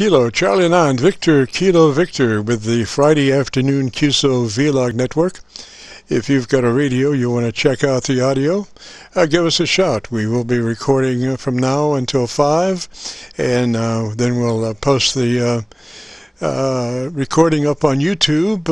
Kilo, Charlie 9, Victor, Kilo, Victor with the Friday afternoon QSO Vlog Network. If you've got a radio, you want to check out the audio, uh, give us a shout. We will be recording uh, from now until 5, and uh, then we'll uh, post the uh, uh, recording up on YouTube.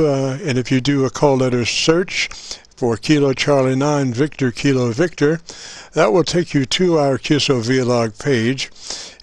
and if you do a call letter search for Kilo Charlie 9 Victor Kilo Victor, that will take you to our QSO Vlog page.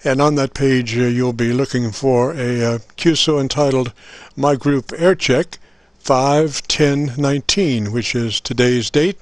And on that page, uh, you'll be looking for a uh, QSO entitled My Group Air Check 51019, which is today's date.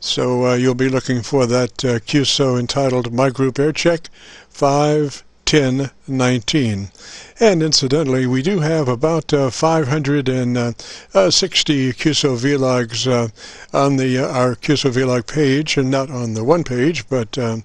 So uh, you'll be looking for that uh, QSO entitled My Group Air Check 5 10 19. And incidentally, we do have about uh, 560 uh, uh, QSO vlogs uh, on the uh, our QSO vlog page, and not on the one page, but um,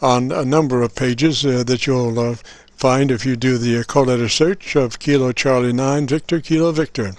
on a number of pages uh, that you'll find if you do the call letter search of Kilo Charlie 9 Victor Kilo Victor.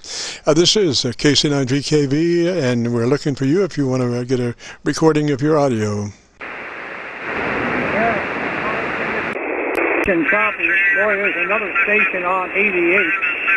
Uh, this is KC9VKV, and we're looking for you if you want to uh, get a recording of your audio. Can copy. Boy, there's another station on 88.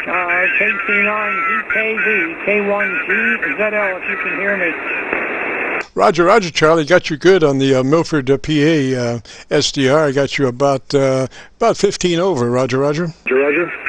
Uh, KC9VKV, K1GZL, if you can hear me. Roger, Roger, Charlie. Got you good on the uh, Milford uh, PA uh, SDR. I got you about uh, about 15 over. Roger, Roger. Roger, Roger.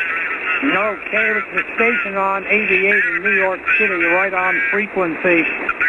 Okay, it's the station on 88 in New York City, right on frequency.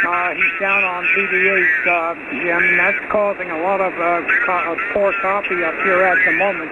Uh, he's down on 88, uh, Jim. That's causing a lot of uh, co- poor copy up here at the moment.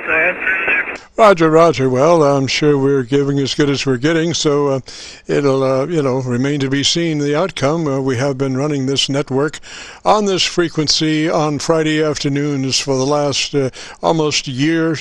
Roger, Roger. Well, I'm sure we're giving as good as we're getting, so uh, it'll, uh, you know, remain to be seen the outcome. Uh, we have been running this network on this frequency on Friday afternoons for the last uh, almost year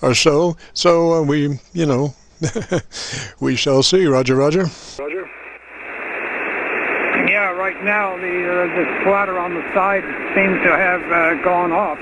or so. So uh, we, you know, we shall see. Roger, Roger. Roger. Yeah, right now the uh, the splatter on the side seems to have uh, gone off.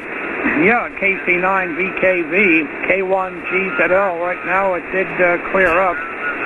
Yeah, KC9VKV, K1GZL. Right now it did uh, clear up.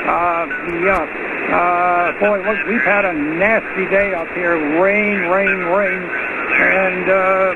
Uh, yeah. Uh, boy, look, we've had a nasty day up here. Rain, rain, rain, and uh,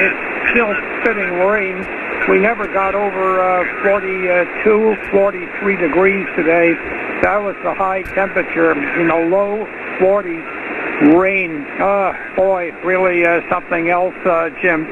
it's still spitting rain. We never got over uh, 42, 43 degrees today. That was the high temperature. In the low 40s, rain. Uh, boy, really uh, something else, uh, Jim.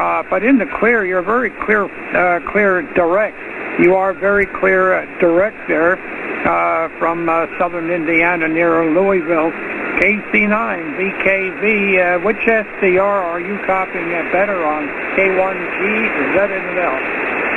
Uh, but in the clear, you're very clear, uh, clear direct. You are very clear uh, direct there uh, from uh, southern Indiana near Louisville. KC9VKV, uh, which SDR are you copying better on? K1G, ZNL?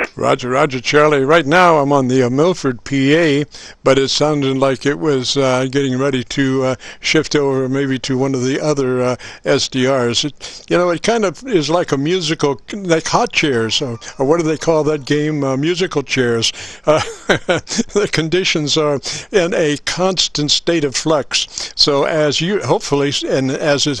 Roger, Roger, Charlie. Right now I'm on the uh, Milford PA, but it sounded like it was uh, getting ready to uh, shift over maybe to one of the other uh, SDRs. It, you know, it kind of is like a musical, like hot chairs, or, or what do they call that game? Uh, musical chairs. Uh, the conditions are in a constant state of flux. So as you, hopefully, and as it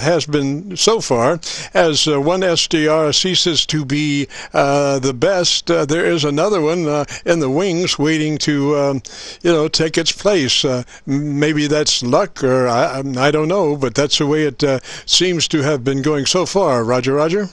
has been so far, as one SDR ceases to be the best, there is another one uh, in the wings waiting to, um, you know, take its place. Uh, maybe that's luck, or I, I don't know, but that's the way it uh, seems to have been going so far. Roger, Roger.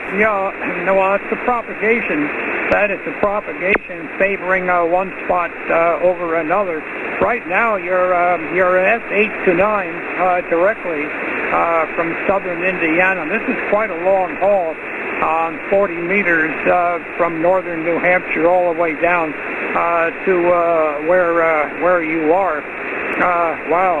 Yeah. No, well, it's the propagation. That is the propagation favoring uh, one spot uh, over another. Right now, you're um, you're at eight to nine uh, directly uh, from southern Indiana. This is quite a long haul on 40 meters uh, from northern New Hampshire all the way down uh, to uh, where uh, where you are. Uh, wow.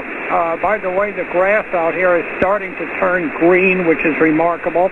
Uh, by the way, the grass out here is starting to turn green, which is remarkable.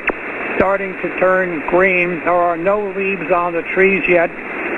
Starting to turn green. There are no leaves on the trees yet.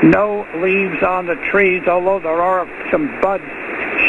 No leaves on the trees, although there are some buds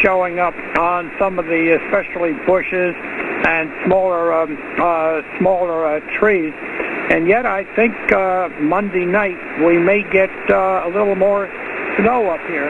showing up on some of the, especially bushes and smaller, um, uh, smaller uh, trees. And yet I think uh, Monday night we may get uh, a little more snow up here.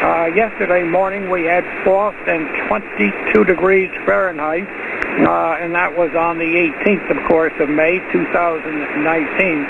Uh, yesterday morning we had frost and 22 degrees Fahrenheit, uh, and that was on the 18th, of course, of May 2019.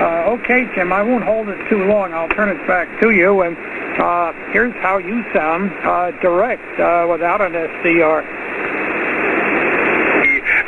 Uh, okay, Jim, I won't hold it too long. I'll turn it back to you, and uh, here's how you sound uh, direct uh, without an SDR.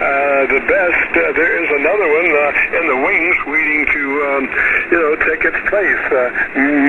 Uh, the best. Uh, there is another one uh, in the wings waiting to, um, you know, take its place. Uh,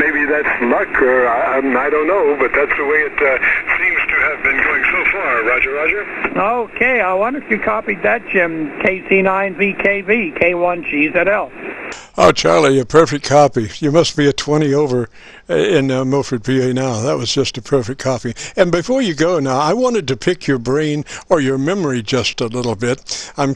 maybe that's luck, or I, I don't know, but that's the way it uh, seems to have been going so far. Roger, Roger. Okay, I wonder if you copied that, Jim. KC9VKV, K1GZL. Oh, Charlie, a perfect copy. You must be a 20 over in uh, Milford, PA now. That was just a perfect copy. And before you go now, I wanted to pick your brain or your memory just a little bit. I'm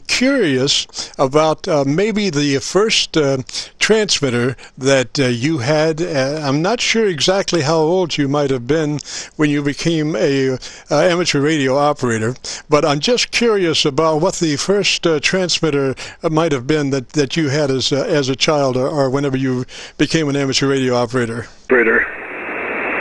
curious about uh, maybe the first uh, transmitter that uh, you had. Uh, I'm not sure exactly how old you might have been when you became a uh, amateur radio operator, but I'm just curious about what the first transmitter might have been that, that you had as, as a child or, or whenever you became an amateur radio operator? Operator.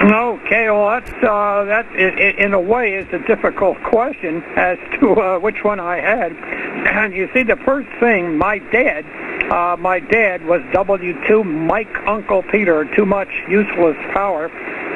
Okay, well, that's, uh, that in a way is a difficult question as to uh, which one I had. And you see, the first thing, my dad, uh, my dad was W2 Mike Uncle Peter, too much useless power,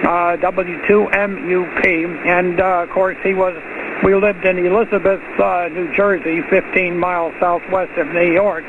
uh, W2MUP, and uh, of course he was. We lived in Elizabeth, uh, New Jersey, 15 miles southwest of New York.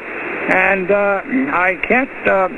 And uh, I can't. Uh,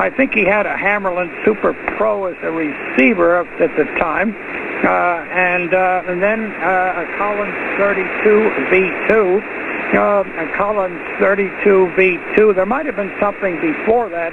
I think he had a Hammarlund Super Pro as a receiver at the time, uh, and uh, and then uh, a Collins 32 V2. Uh, a Collins 32 V2. There might have been something before that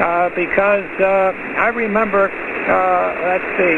uh, because uh, I remember. Uh, let's see.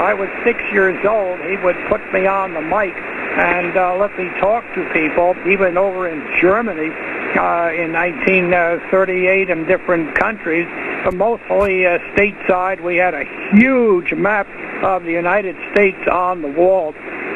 I was six years old. He would put me on the mic and uh, let me talk to people, even over in Germany uh, in 1938 in different countries. But mostly uh, stateside, we had a huge map of the United States on the wall,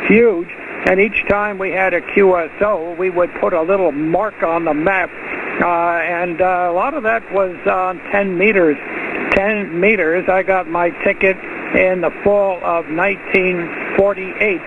huge. And each time we had a QSO, we would put a little mark on the map. Uh, and uh, a lot of that was on 10 meters. 10 meters. I got my ticket in the fall of 1948.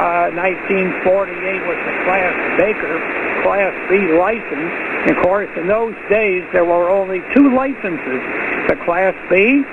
Uh, 1948 was the Class Baker Class B license. Of course, in those days, there were only two licenses, the Class B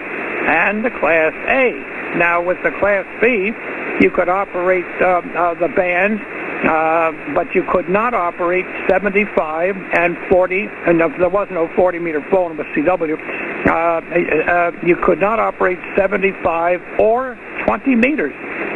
and the Class A. Now, with the Class B, you could operate uh, uh, the band, uh, but you could not operate 75 and 40, and there was no 40-meter phone with CW. Uh, uh, you could not operate 75 or 20 meters.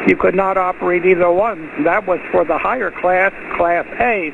You could not operate either one. That was for the higher class, Class A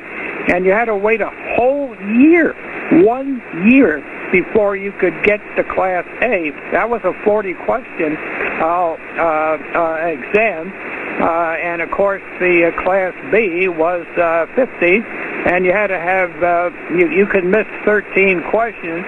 and you had to wait a whole year, one year, before you could get to Class A. That was a 40 question uh, uh, uh, exam. Uh, and of course, the uh, Class B was uh, 50, and you had to have, uh, you, you could miss 13 questions,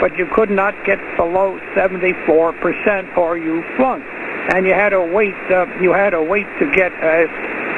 but you could not get below 74% or you flunked. And you had to wait, uh, you had to wait to get a,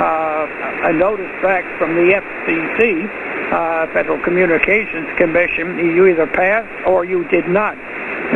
uh, a notice back from the FCC, uh, Federal Communications Commission. You either passed or you did not.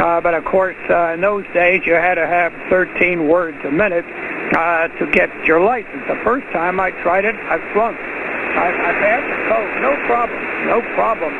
Uh, but of course, uh, in those days, you had to have 13 words a minute uh, to get your license. The first time I tried it, I flunked. I, I passed the code, no problem, no problem.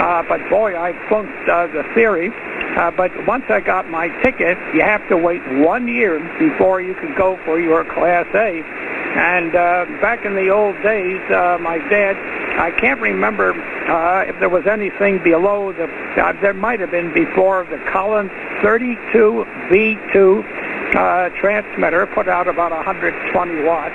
Uh, but boy, I flunked uh, the theory. Uh, but once I got my ticket, you have to wait one year before you could go for your Class A. And uh, back in the old days, uh, my dad, I can't remember uh, if there was anything below the, uh, there might have been before the Collins 32 V2 uh, transmitter, put out about 120 watts.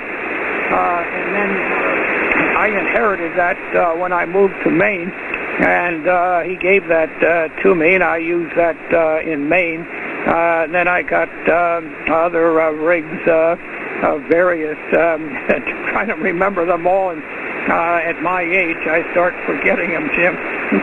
Uh, and then uh, I inherited that uh, when I moved to Maine, and uh, he gave that uh, to me, and I used that uh, in Maine. Uh, and then I got uh, other uh, rigs. Uh, uh, various, um, trying to remember them all. And uh, at my age, I start forgetting them, Jim.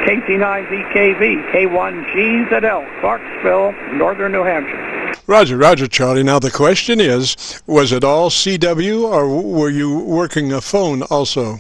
KC9VKV, K1GZL, Clarksville, Northern New Hampshire. Roger, Roger, Charlie. Now the question is, was it all CW or were you working a phone also?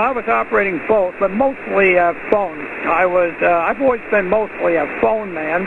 I was operating both, but mostly uh, phone. I was. Uh, I've always been mostly a phone man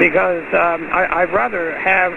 because um, I, I'd rather have,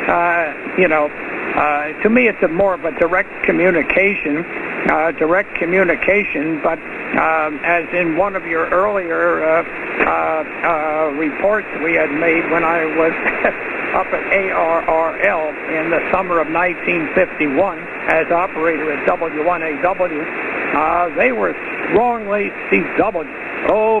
uh, you know, uh, to me, it's a more of a direct communication, uh, direct communication. But um, as in one of your earlier uh, uh, uh, reports we had made when I was up at ARRL in the summer of 1951 as operator at W1AW, uh, they were strongly CW. Oh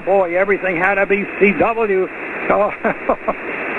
boy, everything had to be CW. Oh,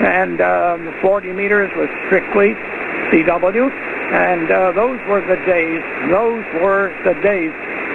and um, 40 meters was strictly CW. And uh, those were the days. Those were the days.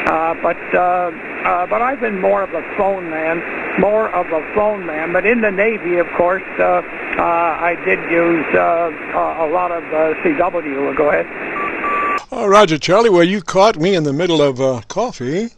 Uh, but uh, uh, but I've been more of a phone man, more of a phone man. But in the Navy, of course, uh, uh, I did use uh, a lot of uh, CW. Go ahead. Oh, Roger, Charlie. Well, you caught me in the middle of uh, coffee,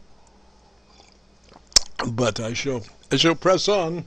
but I shall I shall press on.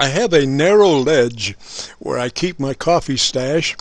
I have a narrow ledge where I keep my coffee stash,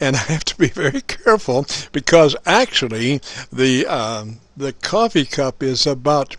and I have to be very careful because actually the um, the coffee cup is about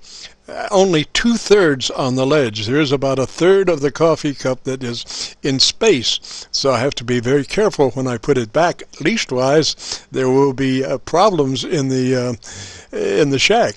only two thirds on the ledge. There is about a third of the coffee cup that is in space, so I have to be very careful when I put it back. Leastwise, there will be uh, problems in the uh, in the shack.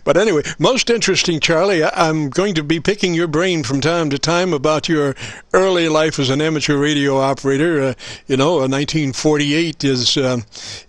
but anyway, most interesting, Charlie. I'm going to be picking your brain from time to time about your early life as an amateur radio operator. Uh, you know, 1948 is uh,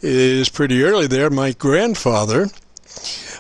is pretty early there. My grandfather.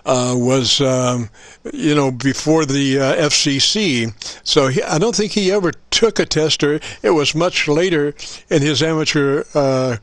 Uh, was um, you know before the uh, FCC, so he, I don't think he ever took a tester. It was much later in his amateur uh,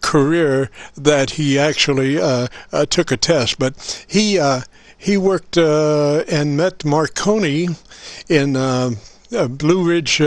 career that he actually uh, uh, took a test. But he uh, he worked uh, and met Marconi in uh, Blue Ridge.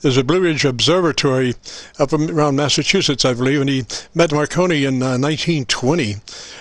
There's a Blue Ridge Observatory up around Massachusetts, I believe, and he met Marconi in 1920.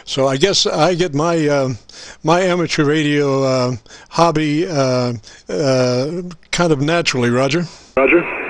So I guess I get my my amateur radio hobby kind of naturally, Roger. Roger.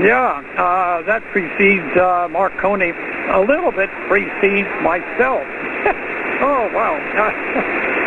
Yeah, uh, that precedes uh, Marconi. A little bit precedes myself. oh, wow.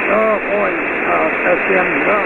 oh, boy. Uh, SM, uh,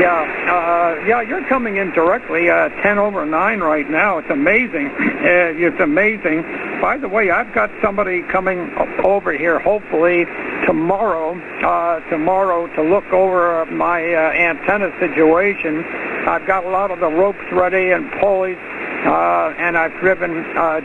yeah, uh, yeah, you're coming in directly, uh, 10 over 9 right now. It's amazing. Uh, it's amazing. By the way, I've got somebody coming over here, hopefully tomorrow, uh, tomorrow to look over my uh, antenna situation. I've got a lot of the ropes ready and pulleys uh, and I've driven, uh,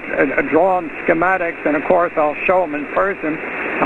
drawn schematics, and of course I'll show them in person.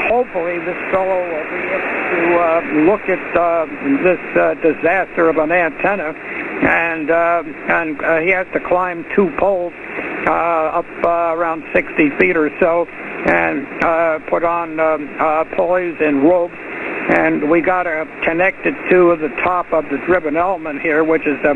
Hopefully this fellow will be able to uh, look at uh, this uh, disaster of an antenna, and uh, and uh, he has to climb two poles uh, up uh, around 60 feet or so, and uh, put on um, uh, pulleys and ropes and we got to connect it to the top of the driven element here, which is a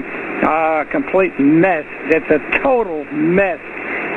uh, complete mess. It's a total mess.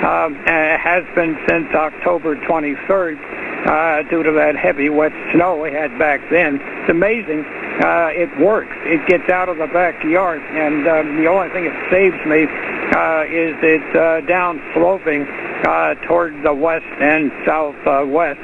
Um, and it has been since October 23rd uh, due to that heavy wet snow we had back then. It's amazing. Uh, it works. It gets out of the backyard, and um, the only thing that saves me uh, is it's uh, down sloping uh, toward the west and southwest.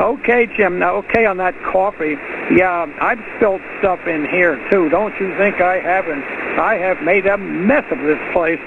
Okay, Jim. Now, okay on that coffee. Yeah, I've spilled stuff in here too. Don't you think I haven't? I have made a mess of this place,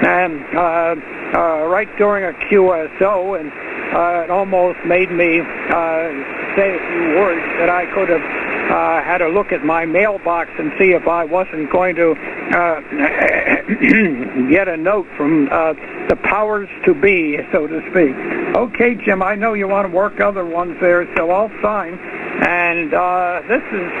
and uh, uh, right during a QSO, and uh, it almost made me uh, say a few words that I could have uh, had a look at my mailbox and see if I wasn't going to uh, get a note from uh, the powers to be, so to speak. Okay, Jim, I know you want to work other ones there, so I'll sign. And uh, this has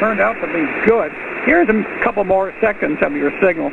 turned out to be good. Here's a couple more seconds of your signal.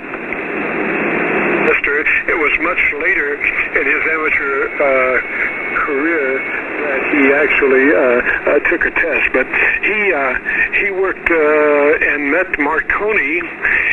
Mister, it was much later in his amateur uh, career that he actually uh, uh, took a test. But he uh, he worked uh, and met Marconi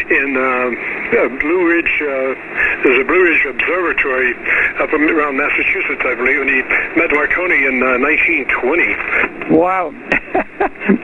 in Blue Ridge. There's a Blue Ridge Observatory up around Massachusetts, I believe, and he met Marconi in uh, 1920. Wow.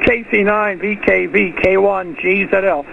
KC9, VKV, K1, GZL.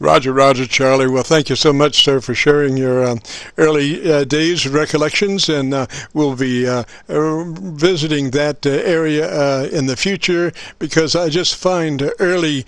Roger, Roger, Charlie. Well, thank you so much, sir, for sharing your um, early uh, days recollections, and uh, we'll be uh, uh visiting that uh, area uh, in the future because I just find early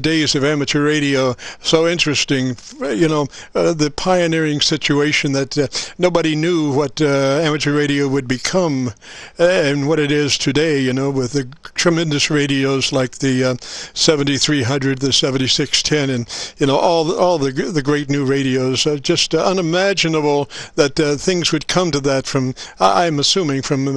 days of amateur radio so interesting. You know, the pioneering situation that nobody knew what amateur radio would become and what it is today. You know, with the tremendous radios like the 7300, the 7610, and you know all the, all the the great new radios. Uh, just uh, unimaginable that uh, things would come to that from I'm assuming from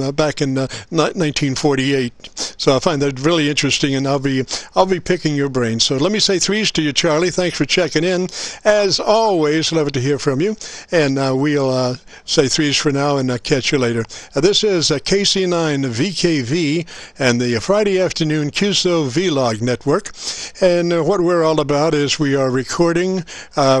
uh, back in 1948. Uh, so I find that really interesting, and I'll be I'll be picking your brain. So let me say threes to you, Charlie. Thanks for checking in. As always, love to hear from you, and we'll say threes for now and catch you later. this is KC9 VKV and the Friday afternoon QSO Vlog Network, and what we're all about is we are recording uh,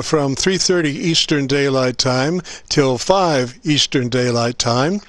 from 3.30 Eastern Daylight Time till 5 Eastern Daylight Time.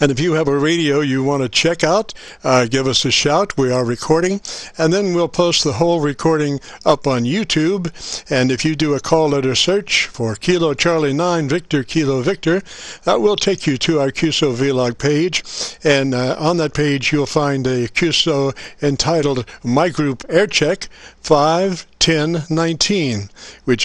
And if you have a radio you want to check out, uh, give us a shout. We are recording. And then we'll post the whole recording up on YouTube. And if you do a call letter search for Kilo Charlie 9 Victor Kilo Victor, that will take you to our QSO Vlog page. And uh, on that page, you'll find a QSO entitled My Group Air Check 51019, which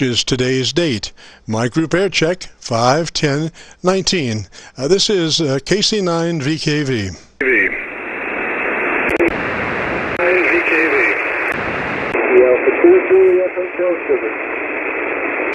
is today's date. My Group Air Check 51019. Uh, this is uh, KC9 VKV.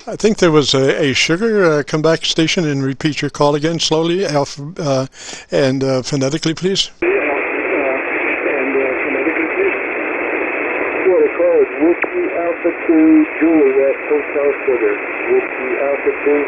I think there was a, a sugar. Uh, come back station and repeat your call again slowly alpha, uh, and uh, phonetically, please. Uh, and uh, phonetically, please. Well, the call is Alpha 2 Juliet Hotel Sugar. Whiskey Alpha 2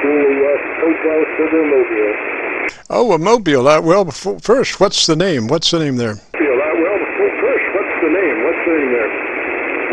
Juliet Hotel Sugar Mobile. Oh, a mobile. Uh, well, first, what's the name? What's the name there? Yeah, uh, well, first, what's the name? What's the name there?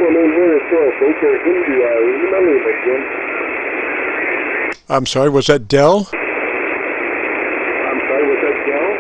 Well, name there itself, Baker India. Remember it again. I'm sorry, was that Dell? I'm sorry, was that Dell?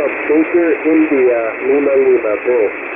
Uh, Baker India, Lima Lima, Bill.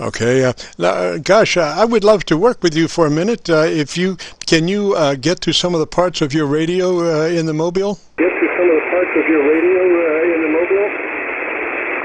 Okay. Uh, uh, gosh, uh, I would love to work with you for a minute. Uh, if you can, you uh, get to some of the parts of your radio uh, in the mobile. Get to some of the parts of your radio in the mobile.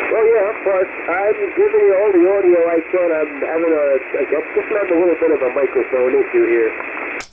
Well, yeah, but I'm giving you all the audio I can. I'm having a, a just not a little bit of a microphone issue here.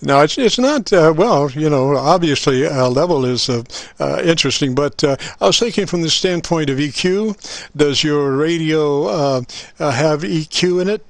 Now, it's it's not uh, well, you know. Obviously, uh, level is uh, uh interesting, but uh, I was thinking from the standpoint of EQ. Does your radio uh, have EQ in it?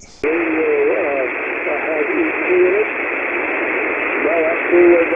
here in the Mobile.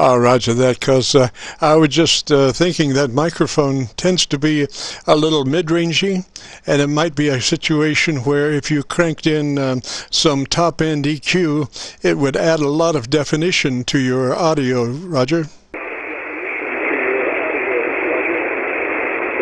Oh, roger that, because uh, I was just uh, thinking that microphone tends to be a little mid-rangey, and it might be a situation where if you cranked in um, some top-end EQ, it would add a lot of definition to your audio, Roger.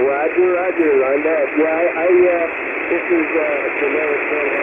Roger, Roger, on that. Yeah, I, uh, this is uh,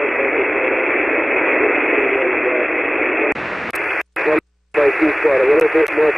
a little bit more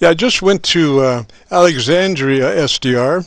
Yeah, I just went to uh, Alexandria SDR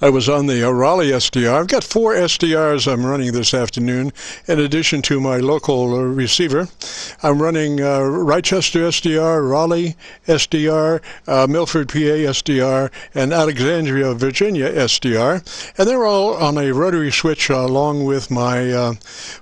I was on the Raleigh SDR. I've got four SDRs I'm running this afternoon, in addition to my local uh, receiver. I'm running uh, Rochester SDR, Raleigh SDR, uh, Milford PA SDR, and Alexandria, Virginia SDR, and they're all on a rotary switch along with my uh,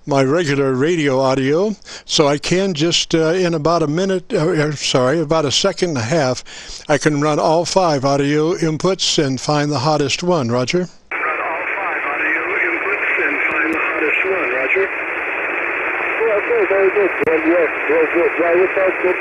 my regular radio audio. So I can just uh, in about a minute, uh, sorry, about a second and a half, I can run all five audio inputs and find the hottest one one, Roger. Run all five audio inputs and find the hottest one, Roger. Yeah, okay, very good. Well, yes, very good. Yeah, it's all good.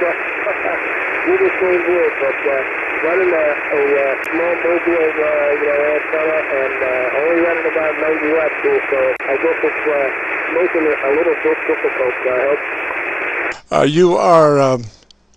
We're the same here, but uh, running a, a uh, small mobile, uh, you know, antenna and uh, only running about 90 watts here, so I guess it's uh, making it a little bit difficult. Uh. Uh, you are. Uh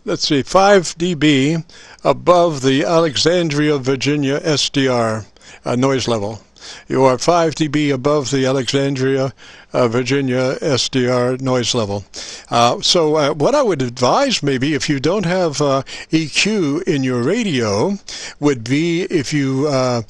let's see, 5 dB above the Alexandria, Virginia SDR uh, noise level. You are 5 dB above the Alexandria, uh, Virginia SDR noise level. Uh, so, uh, what I would advise maybe if you don't have uh, EQ in your radio would be if you uh,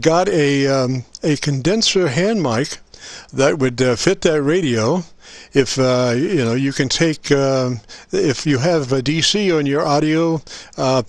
got a, um, a condenser hand mic that would uh, fit that radio if uh, you know you can take uh, if you have a DC on your audio uh,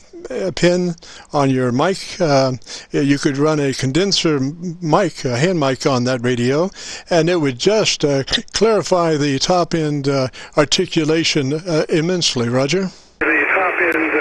pin on your mic, uh, you could run a condenser mic, a hand mic on that radio, and it would just uh, clarify the top end uh, articulation immensely. Roger. The top end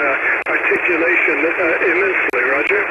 articulation immensely. Roger.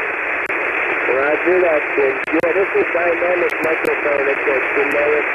Roger that. Yeah, this is dynamic microphone. It's a generic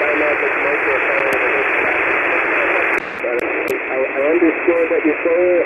dynamic microphone. I understand what you're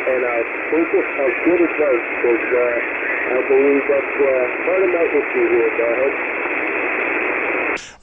and I it's a good advice because uh, I believe that's uh, part of my issue here. Ahead.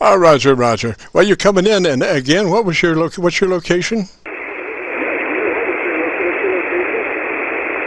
Oh, Roger, Roger. Well, you're coming in, and again, what was your lo- what's your location?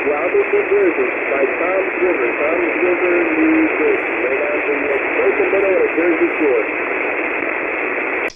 Robinson, Jersey, by Tom's River. Tom's River, New Jersey. Right on the right in the middle of the Jersey Shore.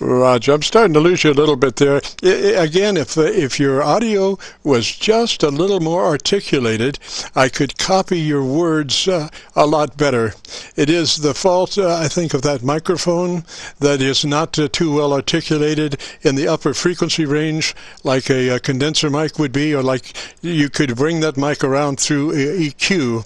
Roger, I'm starting to lose you a little bit there. I, again, if if your audio was just a little more articulated, I could copy your words uh, a lot better. It is the fault, uh, I think, of that microphone that is not uh, too well articulated in the upper frequency range, like a, a, condenser mic would be, or like you could bring that mic around through EQ,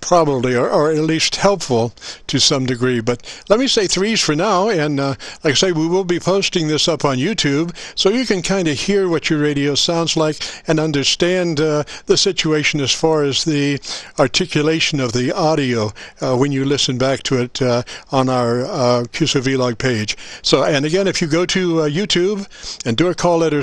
probably, or, or at least helpful to some degree. But let me say threes for now, and uh, like I say, we will be posting this up on YouTube so you can kind of hear what your radio sounds like and understand uh, the situation as far as the articulation of the audio uh, when you listen back to it uh, on our uh, QSO Vlog page. So, and again, if you go to uh, YouTube and do a call letter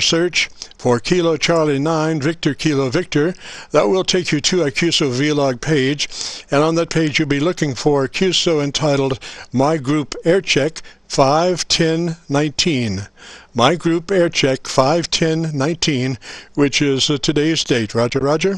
search for Kilo Charlie 9 Victor Kilo Victor, that will take you to a QSO Vlog page. And on that page, you'll be looking for QSO entitled My Group Air Check 51019. My group air check 51019, which is uh, today's date. Roger, Roger.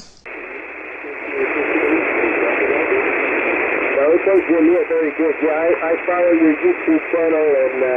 Jim, yeah, very good. Yeah, I, I follow your YouTube channel and uh,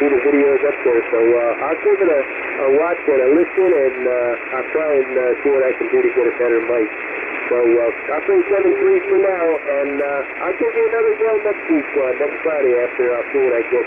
see the videos up there, so uh, I'll give it a, a watch and a listen, and uh, I'll try and uh, see what I can do to get a better mic. So uh, I'll play 7-3 for now, and uh, I'll give you another go next week, uh, next Friday after I'll see what I get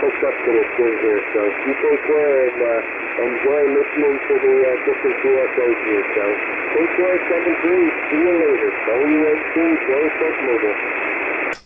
hooked up to this thing here. So you take care and uh, enjoy listening to the uh, different QSOs here. So take care, 7-3. See you later. WAC, Joe Mobile.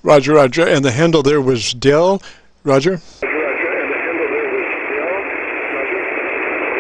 Roger, Roger. And the handle there was Dell. Roger? Roger, and the handle there was Dell. Roger.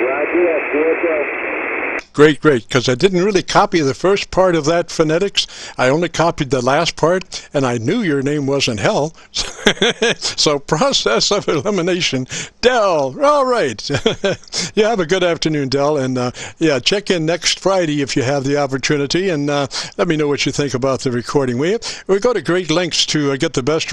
Roger, that's QSO. Great, great, because I didn't really copy the first part of that phonetics. I only copied the last part, and I knew your name wasn't Hell. so, process of elimination. Dell, all right. you have a good afternoon, Dell, and uh, yeah, check in next Friday if you have the opportunity, and uh, let me know what you think about the recording. We we go to great lengths to uh, get the best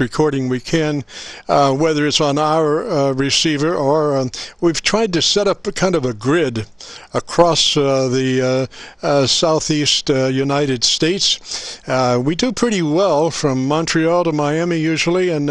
recording we can, uh, whether it's on our uh, receiver or um, we've tried to set up a kind of a grid across uh, the uh, uh, southeast uh, United States. we do pretty well from Montreal to Miami usually, and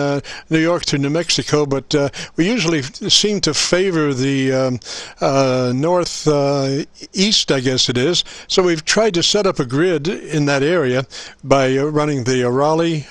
New York to New Mexico, but we usually seem to favor the um, north east, I guess it is. So we've tried to set up a grid in that area by running the Raleigh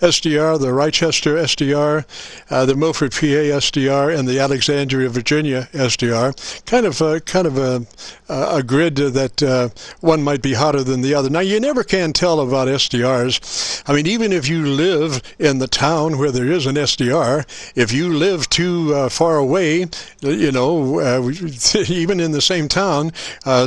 SDR, the Rochester SDR, the Milford PA SDR, and the Alexandria Virginia SDR. Kind of, uh, kind of a, a grid that uh, one might be hotter than the other. Now, you never can tell about SDRs. I mean, even if you live in the town where there is an SDR, if you live too uh, far away, you know, uh, even in the same town, uh,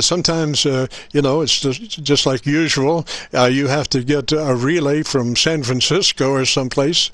sometimes, uh, you know, it's just, just like usual. Uh, you have to get a relay from San Francisco or someplace.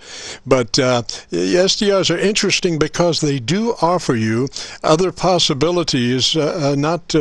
But SDRs are interesting because they do offer you other possibilities, not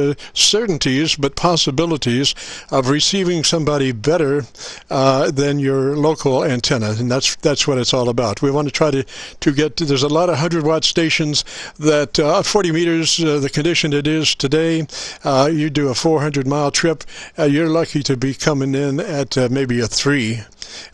certainties, but possibilities of receiving somebody better uh, than your local antenna, and that's that's what it's all about. We want to try to to get. To, there's a lot of hundred watt stations that uh, 40 meters, uh, the condition it is today. Uh, you do a 400 mile trip, uh, you're lucky to be coming in at uh, maybe a three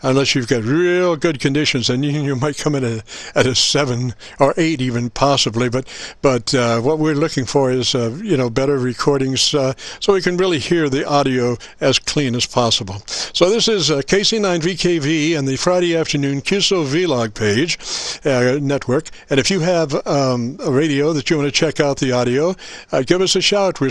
unless you've got real good conditions, and you, you might come in at, at, a seven or eight, even possibly. But but uh, what we're looking for is uh, you know better recordings, uh, so we can really hear the audio as clean as possible. So this is uh, KC9VKV and the Friday afternoon QSO Vlog page uh, network. And if you have um, a radio that you want to check out the audio, uh, give us a shout. We're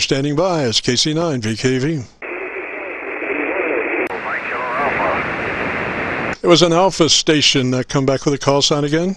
standing by It's KC9VKV. It was an Alpha station. Uh, come back with a call sign again.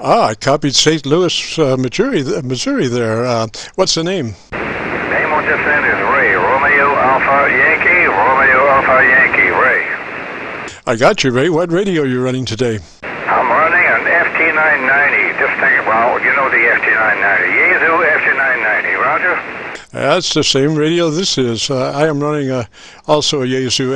Ah, I copied St. Louis, uh, Missouri, Missouri there. Uh, what's the name? Name on this end is Ray. Romeo Alpha Yankee, Romeo Alpha Yankee, Ray. I got you, Ray. What radio are you running today? I'm running an FT990. About, you know the FT990. Yaesu FT990, Roger? That's the same radio this is. Uh, I am running a, also a Yaesu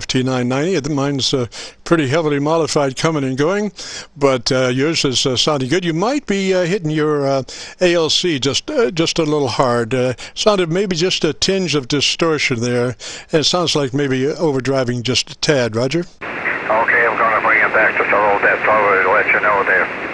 FT990. Mine's uh, pretty heavily modified coming and going, but uh, yours is uh, sounding good. You might be uh, hitting your uh, ALC just just a little hard. sounded maybe just a tinge of distortion there, and it sounds like maybe overdriving just a tad, Roger. Okay, I'm going to bring it back just a little bit, so I'll let you know there.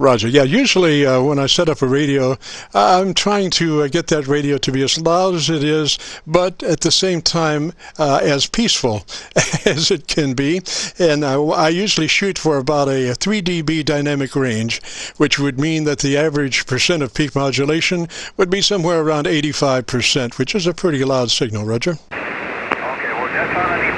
Roger. Yeah, usually uh, when I set up a radio, I'm trying to uh, get that radio to be as loud as it is, but at the same time uh, as peaceful as it can be. And I usually shoot for about a 3 dB dynamic range, which would mean that the average percent of peak modulation would be somewhere around 85%, which is a pretty loud signal, Roger. Okay, would that sound any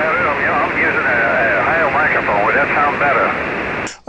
better? I'm using a, a higher microphone. Would that sound better?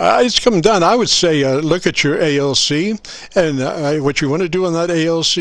Uh, it's come down. I would say uh, look at your ALC, and uh, what you want to do on that ALC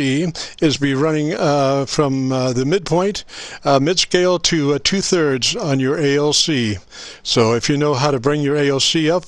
is be running uh, from uh, the midpoint, uh, mid scale to two thirds on your ALC. So if you know how to bring your ALC up,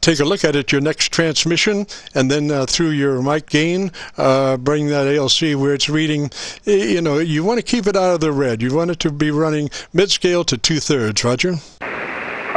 take a look at it your next transmission, and then through your mic gain, bring that ALC where it's reading. You know, you want to keep it out of the red. You want it to be running mid scale to two thirds. Roger.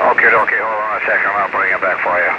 Okay, okay. Hold on a second. I'll bring it back for you.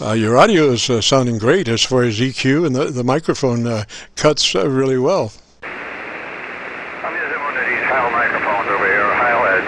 Uh, your audio is uh, sounding great as far as EQ, and the, the microphone uh, cuts uh, really well. I'm using one of these Heil microphones over here. Heil, uh,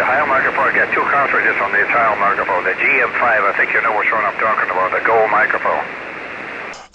the Heil microphone, I got two cartridges on this Heil microphone. The GM5, I think you know which one I'm talking about, the gold microphone.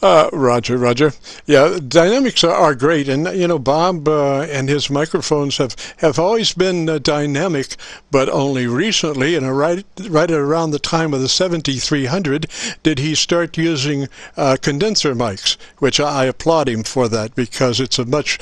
Uh, Roger, Roger. Yeah, dynamics are, great, and you know Bob uh, and his microphones have, have always been uh, dynamic, but only recently, and right right around the time of the 7300, did he start using uh, condenser mics, which I applaud him for that because it's a much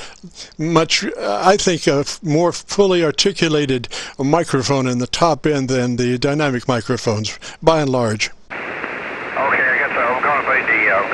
much I think a more fully articulated microphone in the top end than the dynamic microphones by and large.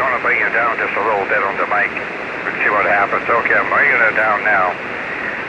Going to bring you down just a little bit on the mic and see what happens. Okay, I'm bringing it down now.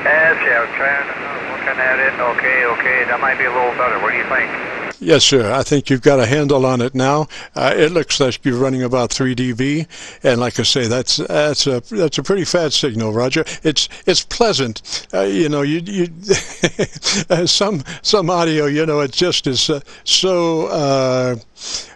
Yes, yeah, I'm trying, looking at it. Okay, okay, that might be a little better. What do you think? Yes, sir. I think you've got a handle on it now. Uh, it looks like you're running about 3 dB, and like I say, that's that's a that's a pretty fat signal, Roger. It's it's pleasant. Uh, you know, you you some some audio, you know, it just is uh, so uh,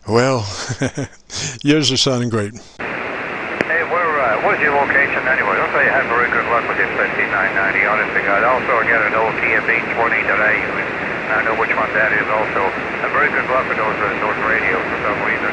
well. yours are sounding great. Hey, where uh, where's your location anyway? Looks like you had very good luck with this 5990. Honest to God. Also, I got an old TF 820 that I use. I know which one that is also. A very good luck with those, uh, those radios for some reason.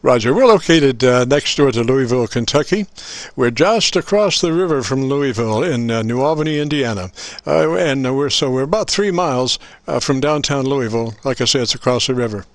Roger. We're located uh, next door to Louisville, Kentucky. We're just across the river from Louisville in uh, New Albany, Indiana, uh, and we're so we're about three miles uh, from downtown Louisville. Like I said, it's across the river.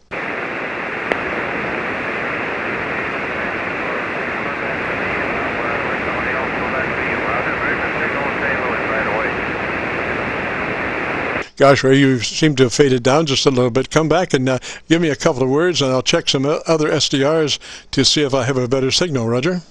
Gosh, Ray, you seem to have faded down just a little bit. Come back and uh, give me a couple of words, and I'll check some other SDRs to see if I have a better signal, Roger.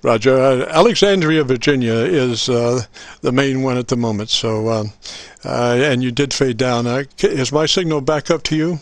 Roger. Uh, Alexandria, Virginia is uh, the main one at the moment. So, um, uh, and you did fade down. Uh, is my signal back up to you?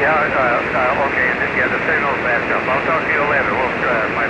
Yeah, uh, uh, okay. Yeah, the signal's back up. I'll talk to you later. Well, uh, my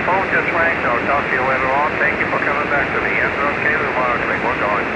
rang, so I'll talk to you later on. Thank you for coming back to the end. Okay, monitoring. We're going.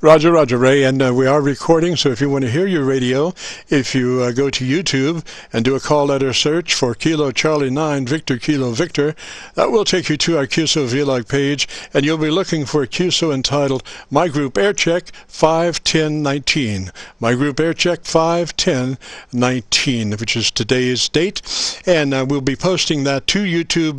Roger, Roger, Ray, and uh, we are recording. So if you want to hear your radio, if you uh, go to YouTube and do a call letter search for Kilo Charlie Nine Victor Kilo Victor, that will take you to our QSO vlog page, and you'll be looking for a QSO entitled My Group Aircheck 51019. My Group Aircheck 51019, which is today's date, and uh, we'll be posting that to YouTube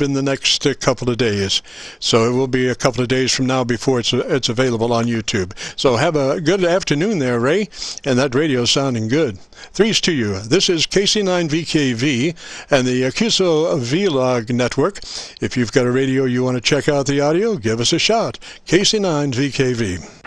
in the next uh, couple of days. So it will be a couple of days from now before it's it's available on YouTube. So have a good afternoon there, Ray, and that radio sounding good. Threes to you. This is KC9VKV and the QSO Vlog Network. If you've got a radio you want to check out the audio, give us a shot. KC9VKV.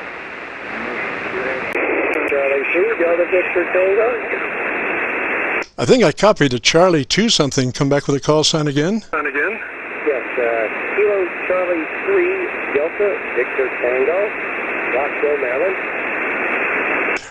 I think I copied a Charlie 2 something. Come back with a call sign again. Sign again? Yes, uh, Kilo Charlie 3 Delta Victor Tango.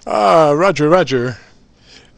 Ah, uh, Roger, Roger.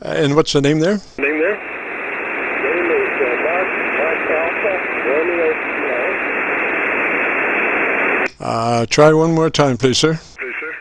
Uh, and what's the name there? Name there? Name is uh, Mark, Mark Alpha, Romeo Kilo. Uh, try one more time, please, sir. Please, sir.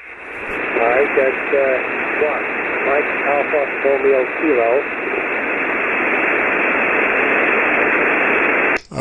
All right, that's uh, Mark, Mike Alpha, Romeo Kilo.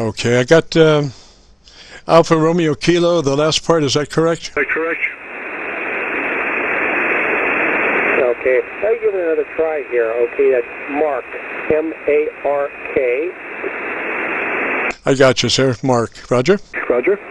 Okay, I got uh, Alpha Romeo Kilo, the last part, is that correct? Is that correct? Okay, let me give it another try here. Okay, that's Mark, M-A-R-K. I got you, sir. Mark. Roger? Roger.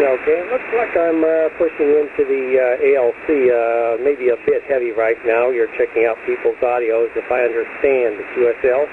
Okay, it looks like I'm uh, pushing into the uh, ALC, uh, maybe a bit heavy right now. You're checking out people's audios, if I understand the QSL.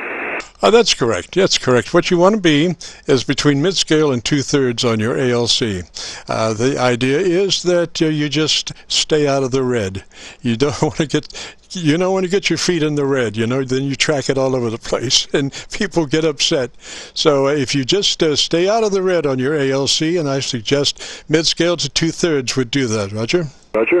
Uh, that's correct. That's correct. What you want to be is between mid-scale and two-thirds on your ALC. Uh, the idea is that uh, you just stay out of the red. You don't want to get you don't want to get your feet in the red, you know, then you track it all over the place and people get upset. So uh, if you just uh, stay out of the red on your ALC, and I suggest mid scale to two thirds would do that, Roger. Roger.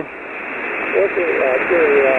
Okay, Roger. Uh,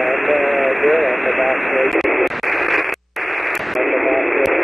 there, I'm about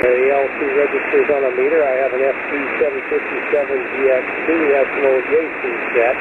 the LC registers on a meter. I have an FT757 GX2. We have some old Yaesu set.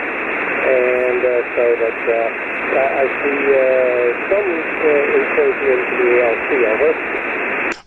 And uh, so that uh, I see uh, some uh, incursion into the ALC. Over.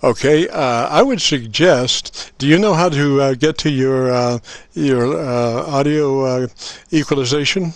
Okay, uh, I would suggest. Do you know how to uh, get to your uh, your uh, audio uh, equalization?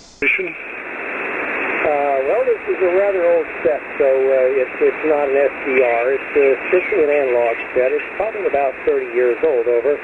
Uh well this is a rather old set, so uh, it's, it's not an SDR. It's uh, strictly an analog set. It's probably about 30 years old, over.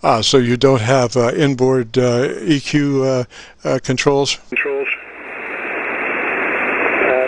Ah, so you don't have uh, inboard uh, EQ uh, uh, controls? Controls.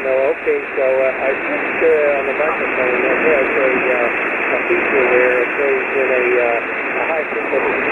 no, okay, so I switched on the microphone. It has a, a feature where it goes in a, a high frequency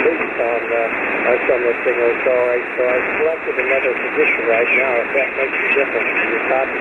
boost on, uh, on some of the signals. So I, so I selected another position right now. If that makes a difference to your copy.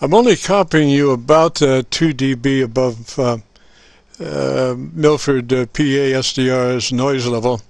I'm only copying you about uh, 2 dB above uh, uh, Milford uh, PA SDR's noise level.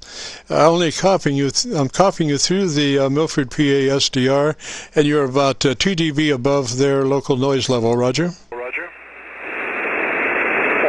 Uh, only copying you. I'm copying you through the uh, Milford PA SDR, and you're about uh, 2 dB above their local noise level. Roger. Roger. All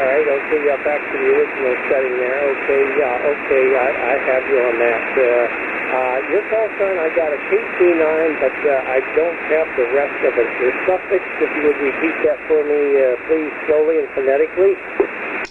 right. Okay, yeah, back to the original setting there. Okay, yeah, okay, I, I have you on that. Uh, uh, your call sign, I got a KC9, but uh, I don't have the rest of it. The suffix, if you would repeat that for me, uh, please, slowly and phonetically.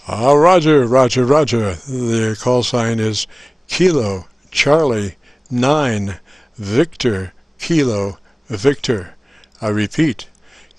Ah, Roger, Roger, Roger. The call sign is Kilo Charlie 9 Victor Kilo Victor. I repeat,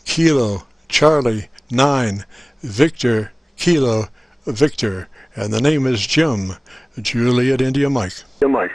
Kilo Charlie 9 Victor Kilo Victor, and the name is Jim. Juliet India Mike. Jim Mike.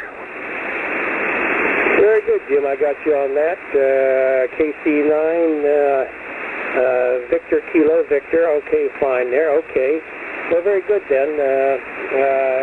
Very good, Jim. I got you on that. Uh, KC9, uh, uh, Victor Kilo Victor. Okay, fine there. Okay. Well, very good then. Uh, uh,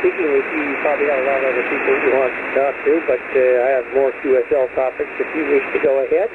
speaking with you, you probably got a lot of other people you want to talk to, but uh, I have more QSL topics if you wish to go ahead.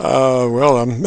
Uh, well, um,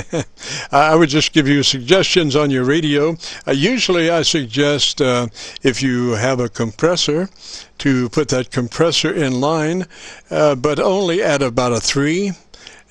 I would just give you suggestions on your radio. Uh, usually, I suggest uh, if you have a compressor to put that compressor in line, uh, but only at about a three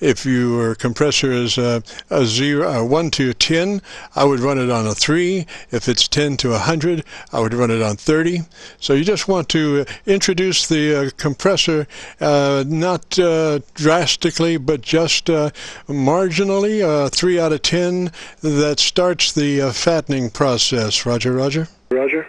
if your compressor is a, a zero, a one to 10, I would run it on a three. If it's 10 to 100, I would run it on 30. So you just want to uh, introduce the uh, compressor uh, not uh, drastically, but just uh, marginally, uh, three out of 10. That starts the fattening process. Roger, Roger. Roger.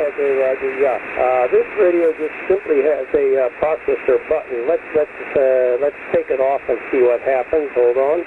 Okay, Roger. Yeah. Radio just simply has a uh, processor button. Let's let's uh, let's take it off and see what happens. Hold on.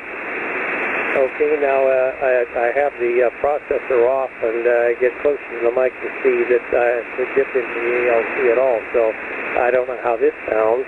Okay, now uh, I, I have the uh, processor off and uh, get closer to the mic to see that uh, to dip into the ALC at all. So I don't know how this sounds.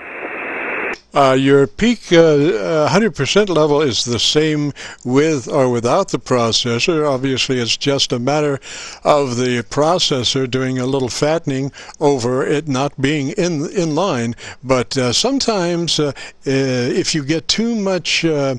Uh, your peak uh, 100% level is the same with or without the processor. Obviously, it's just a matter of the processor doing a little fattening over it not being in in line. But uh, sometimes, uh, uh, if you get too much uh,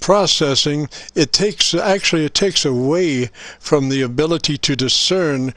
processing, it takes actually it takes away from the ability to discern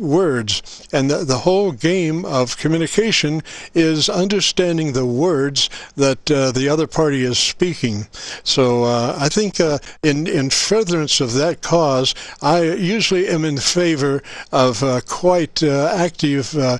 words. And the, the whole game of communication is understanding the words that uh, the other party is speaking. So uh, I think uh, in in furtherance of that cause, I usually am in favor of uh, quite uh, active uh,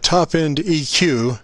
top end EQ.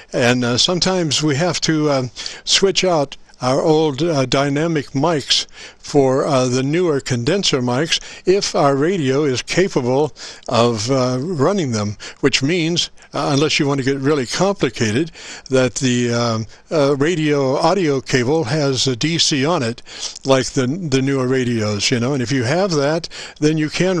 And sometimes we have to switch out our old uh, dynamic mics for uh, the newer condenser mics if our radio is capable of uh, running them, which means, uh, unless you want to get really complicated, that the um, uh, radio audio cable has a DC on it, like the the newer radios, you know. And if you have that, then you can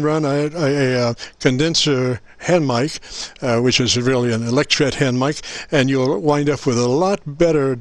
run a, a, a condenser hand mic, uh, which is really an electret hand mic, and you'll wind up with a lot better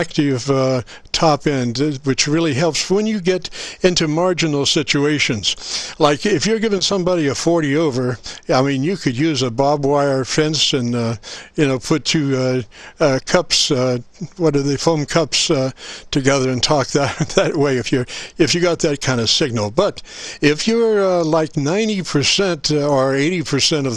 active uh, top end, which really helps when you get into marginal situations. Like if you're giving somebody a 40 over, I mean, you could use a barbed wire fence and, uh, you know, put two uh, uh cups, uh, what are the foam cups uh, together and talk that that way if you're if you got that kind of signal. But if you're uh, like 90% uh, or 80% of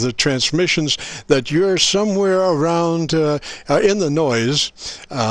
the transmissions that you're somewhere around uh, in the noise,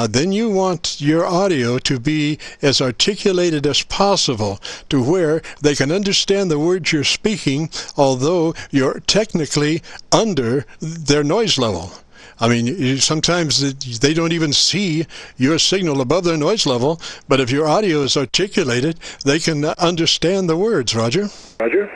then you want your audio to be as articulated as possible to where they can understand the words you're speaking, although you're technically under their noise level. I mean, sometimes they don't even see your signal above their noise level, but if your audio is articulated, they can understand the words, Roger. Roger?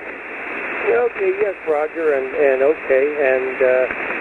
Okay, yes, Roger, and, and okay, and uh,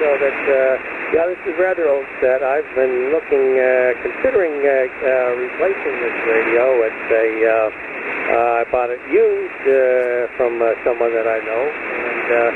so that uh, yeah, this is rather old set. I've been looking, uh, considering uh, uh, replacing this radio. It's a, uh, uh, I bought it used uh, from uh, someone that I know, and uh,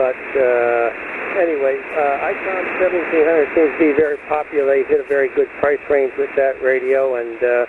but uh, anyway, uh, Icom 1700 seems to be very popular. They hit a very good price range with that radio, and uh,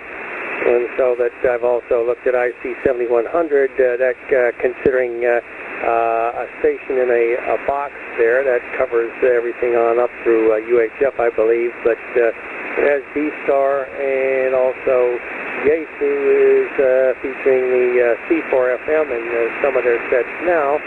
and so that I've also looked at IC 7100. Uh, that uh, considering. Uh, uh, a station in a, a box there that covers everything on up through uh, UHF, I believe, but uh, it has D-Star and also Yaesu is uh, featuring the uh, C4FM in uh, some of their sets now.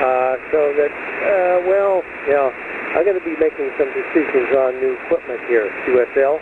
Uh, so that, uh, well, yeah, I'm going to be making some decisions on new equipment here, QSL.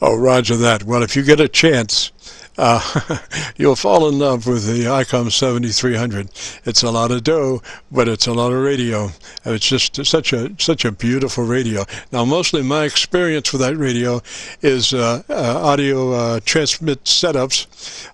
Oh, roger that. Well, if you get a chance, uh, you'll fall in love with the ICOM 7300. It's a lot of dough, but it's a lot of radio. It's just such a such a beautiful radio. Now, mostly my experience with that radio is uh, uh, audio uh, transmit setups.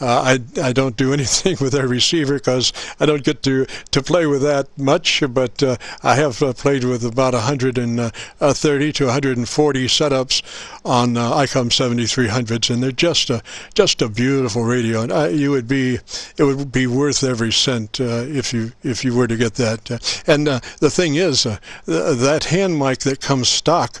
Uh, I I don't do anything with that receiver because I don't get to to play with that much. But uh, I have played with about 130 to 140 setups on ICOM 7300s, and they're just a just a beautiful radio, and I, you would be it would be worth every cent uh, if you if you were to get that. Uh, and uh, the thing is, uh, th- that hand mic that comes stock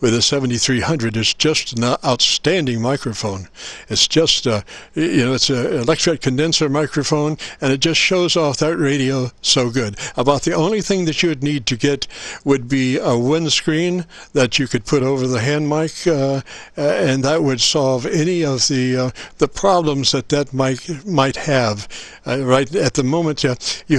with a 7300 is just an outstanding microphone. It's just uh, you know it's an electret condenser microphone, and it just shows off that radio so good. About the only thing that you would need to get would be a windscreen that you could put over the hand mic, uh, and that would solve any of the the problems that that mic might have. Uh, right at the moment, yeah, you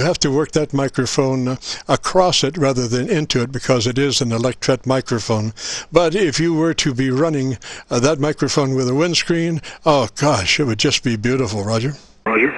have to work that microphone uh, across it rather than into it because it is an electret microphone. But if you were to be running uh, that microphone with a windscreen, oh gosh, it would just be beautiful, Roger. Roger.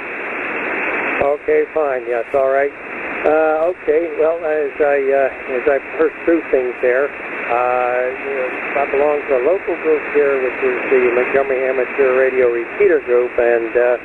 Okay, fine. Yes, all right. Uh, okay. Well, as I uh, as I pursue things there, uh, you know, I belong to a local group here, which is the Montgomery Amateur Radio Repeater Group, and uh,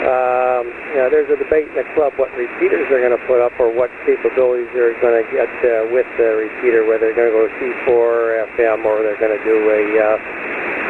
um, you know, there's a debate in the club what repeaters they're going to put up or what capabilities they're going to get uh, with the repeater, whether they're going to go C4 FM or they're going to do a uh,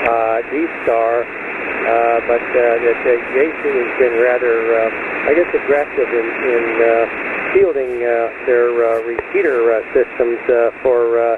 uh, D-Star. Uh, but uh, that uh, Yaesu has been rather, uh, I guess, aggressive in, in uh, fielding uh, their uh, repeater uh, systems uh, for uh,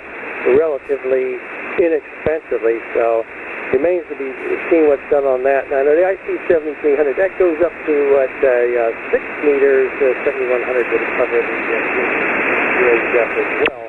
relatively inexpensively. So remains to be seen what's done on that. Now, the IC 7300 that goes up to what uh, uh, six meters, uh, 7100 to cover the uh, UHF as well.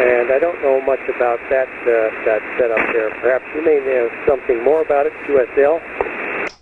And I don't know much about that uh, that setup there. Perhaps you may know something more about it, QSL.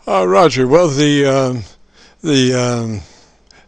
Uh, Roger. Well, the um, the um,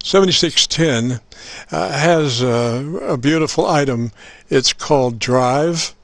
7610 uh, has a beautiful item. It's called Drive,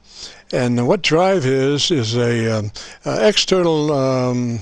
and what Drive is is a um, external. Um,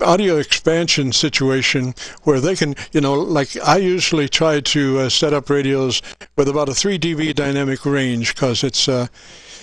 audio expansion situation where they can, you know, like I usually try to uh, set up radios with about a 3 dB dynamic range because it's uh,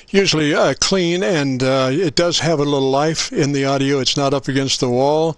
usually uh, clean and uh, it does have a little life in the audio. It's not up against the wall.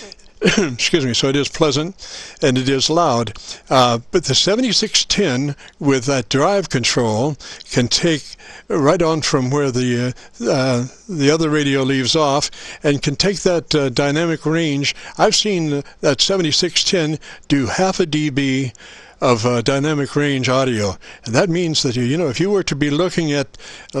excuse me, so it is pleasant and it is loud. Uh, but the 7610 with that drive control can take right on from where the uh, uh, the other radio leaves off and can take that uh, dynamic range. I've seen that 7610 do half a dB of uh, dynamic range audio. And that means that, you, you know, if you were to be looking at, uh,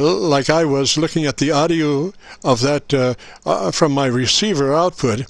like I was, looking at the audio of that uh, uh from my receiver output,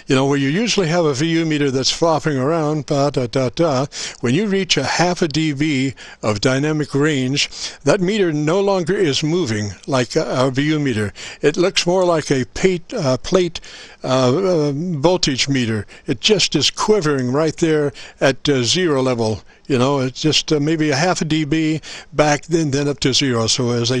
you know, where you usually have a VU meter that's flopping around, da, da, da, da, when you reach a half a dB of dynamic range, that meter no longer is moving like a, a VU meter. It looks more like a plate, uh, plate uh, voltage meter. It just is quivering right there at zero level you know, it's just uh, maybe a half a dB back, then then up to zero. So as they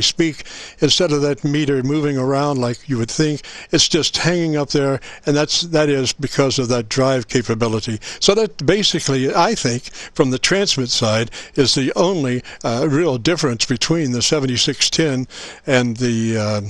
speak, instead of that meter moving around like you would think, it's just hanging up there, and that's that is because of that drive capability. So that basically, I think, from the transmit side, is the only uh, real difference between the 7610 and the uh,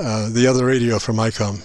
uh, the other radio from ICOM.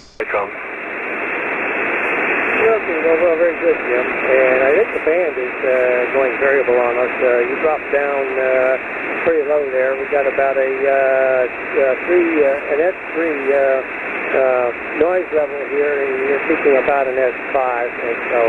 well, very good, Jim. And I think the band is uh, going variable on us. Uh, you dropped down uh, pretty low there. We got about a uh, uh, three, an S3 uh, noise level here, and you're speaking about an S5. And so,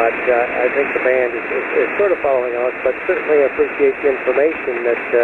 but uh, I think the band is, is, is sort of following us. But certainly appreciate the information that uh,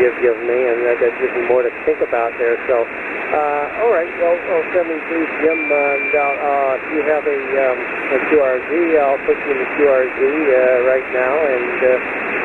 you've given me, and that, that gives me more to think about there. So. Uh, all right. Well, well 73 Jim, uh, uh, if you have a, um, a QRZ, I'll put you in the QRZ uh, right now. And uh,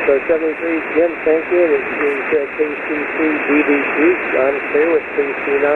so 73 Jim, thank you. This is uh, KC3 I'm clear with KC9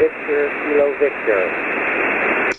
Victor Kilo Victor.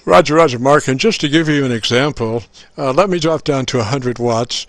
Roger, Roger, Mark. And just to give you an example, uh, let me drop down to 100 watts.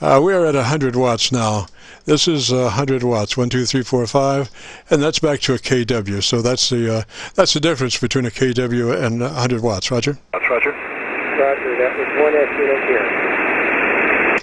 Uh, we are at 100 watts now. This is uh, 100 watts, one, two, three, four, five, and that's back to a kW. So that's the uh, that's the difference between a kW and 100 watts. Roger. That's Roger.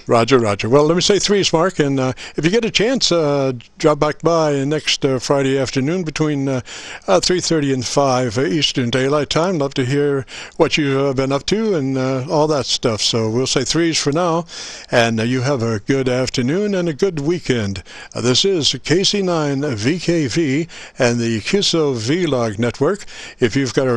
Roger. Roger. Well, let me say threes, Mark. And uh, if you get a chance, uh, drop back by next uh, Friday afternoon between uh, 3.30 and 5 Eastern Daylight Time. Love to hear what you've been up to and all that stuff. So we'll say threes for now. And you have a good afternoon and a good weekend. this is KC9 VKV and the QSO Vlog Network. If you've got a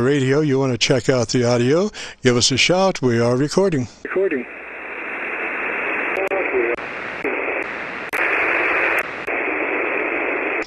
radio, you want to check out the audio, give us a shout. We are recording. Recording.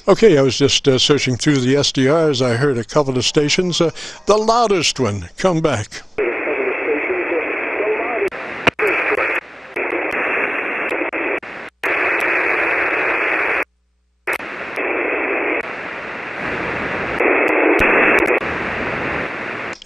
Okay, I was just uh, searching through the SDRs. I heard a couple of stations. Uh, the loudest one, come back.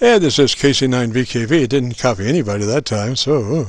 And this is KC9VKV. It didn't copy anybody that time, so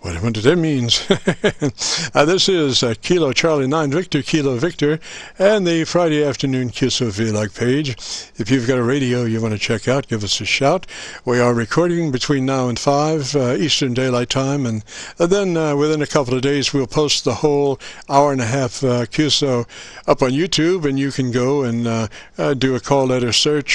what, what that means. uh, this is uh, Kilo Charlie 9 Victor Kilo Victor and the Friday afternoon QSO Vlog page. If you've got a radio you want to check out, give us a shout. We are recording between now and 5 uh, Eastern Daylight Time, and uh, then uh, within a couple of days we'll post the whole hour and a half uh, QSO up on YouTube, and you can go and do a call letter search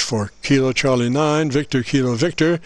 for Kilo Charlie 9 Victor Kilo Victor.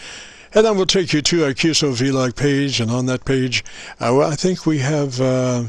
And then we'll take you to our QSO Vlog page, and on that page, uh, I think we have. Uh,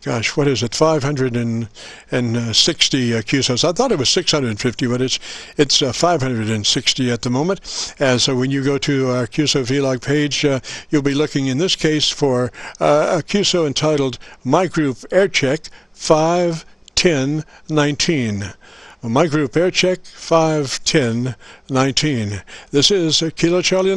gosh, what is it? 560 uh, QSOs. I thought it was 650, but it's it's uh, 560 at the moment. And so when you go to our QSO Vlog page, uh, you'll be looking in this case for uh, a QSO entitled My Group Air Check 51019. My group Aircheck 51019. This is Kilo Charlie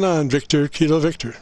9, Victor Kilo Victor.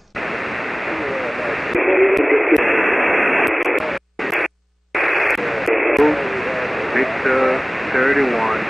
Victor 31,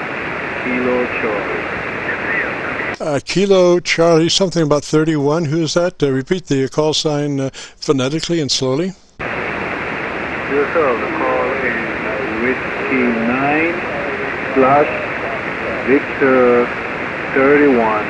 Kilo Charlie. Uh, Kilo Charlie, something about 31. Who's that? Uh, repeat the call sign uh, phonetically and slowly. Yes, sir. The call is Whiskey 9 slash Victor 31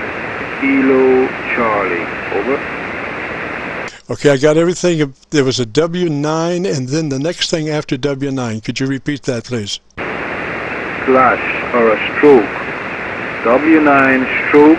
Kilo Charlie. Over. Okay, I got everything. There was a W9 and then the next thing after W9. Could you repeat that, please? Slash or a stroke. W9 stroke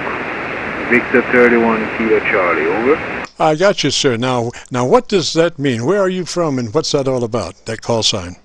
Victor 31 Kilo Charlie. Over. I got you, sir. Now, now, what does that mean? Where are you from, and what's that all about? That call sign.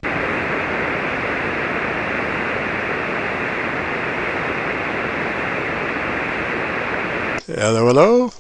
Hello, hello.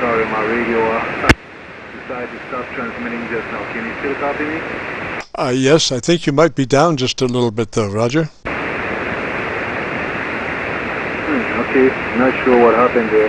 Sorry, my radio uh, decided to stop transmitting just now. Can you still copy me? Uh, yes, I think you might be down just a little bit though, Roger. Hmm, okay, not sure what happened there.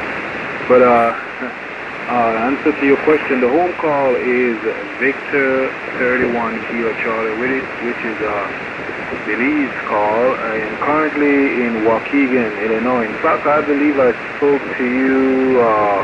But uh, uh, answer to your question, the home call is Victor 31 Kilo Charlie, which is uh, Belize call. I am currently in Waukegan, Illinois. In fact, I believe I spoke to you uh,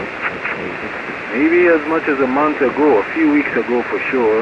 maybe as much as a month ago, a few weeks ago for sure.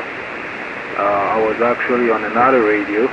Uh, I was actually on another radio.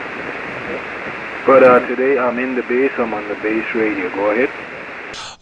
But uh, today I'm in the base. I'm on the base radio. Go ahead.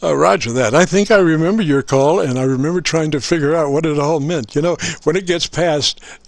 Uh, roger that. I think I remember your call, and I remember trying to figure out what it all meant. You know, when it gets past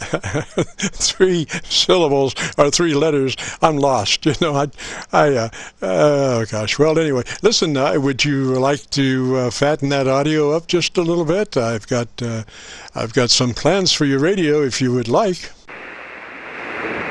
three syllables or three letters, I'm lost. You know, I, I, uh, oh gosh. Well, anyway, listen. Uh, would you like to uh, fatten that audio up just a little bit? I've got, uh, I've got some plans for your radio if you would like.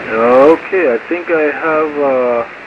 Okay, I think I have.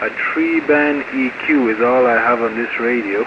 A three band EQ is all I have on this radio.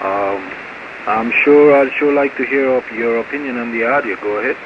Um, I'm sure I'd sure like to hear your opinion on the audio. Go ahead.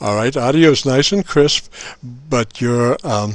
All right, audio is nice and crisp, but you're um,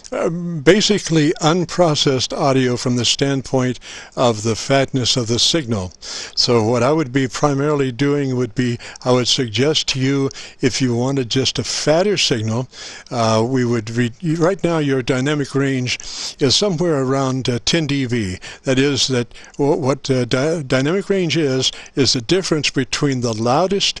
basically unprocessed audio from the standpoint of the fatness of the signal. So what I would be primarily doing would be, I would suggest to you, if you wanted just a fatter signal, uh, we would right now your dynamic range is somewhere around uh, 10 dB. That is that what uh, dy dynamic range is, is the difference between the loudest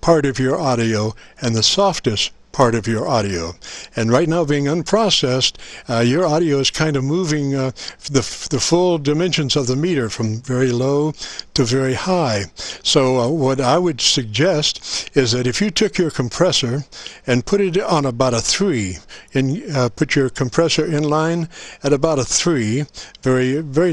part of your audio and the softest part of your audio. And right now, being unprocessed, uh, your audio is kind of moving uh, the, the full dimensions of the meter from very low to very high. So uh, what I would suggest is that if you took your compressor and put it on about a 3, and uh, put your compressor in line at about a 3, very, very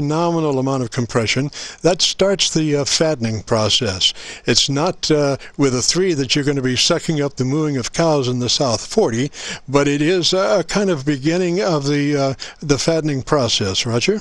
nominal amount of compression, that starts the uh, fattening process. It's not uh, with a 3 that you're going to be sucking up the mooing of cows in the South 40, but it is a kind of beginning of the uh, the fattening process. Roger.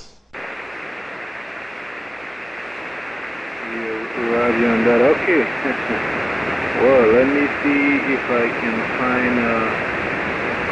Roger on that. Okay. well, let me see if I can find a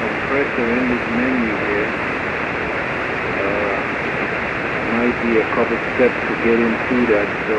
compressor in this menu here. Uh, might be a couple steps to get into that. So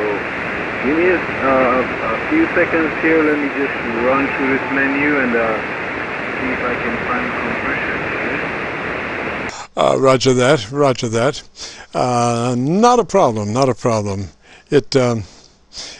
give me a, uh, a few seconds here. Let me just run through this menu and uh, if I can find. Uh, roger that. Roger that. Uh, not a problem. Not a problem. It um,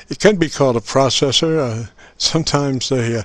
it can be called a processor. Uh, sometimes they uh,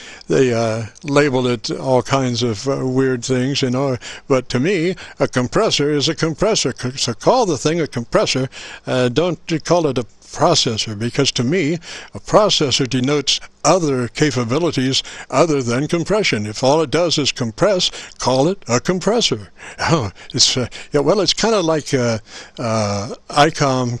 they uh, label it all kinds of uh, weird things, you know. But to me, a compressor is a compressor. So call the thing a compressor. Uh, don't call it a processor because to me a processor denotes other capabilities other than compression. If all it does is compress, call it a compressor. Oh, it's uh, yeah, well, it's kind of like uh, uh, ICOM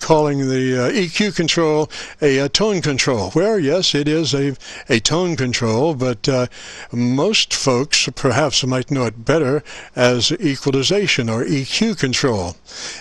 calling the uh, EQ control a, a, tone control. Where yes, it is a a tone control, but uh, most folks perhaps might know it better as equalization or EQ control.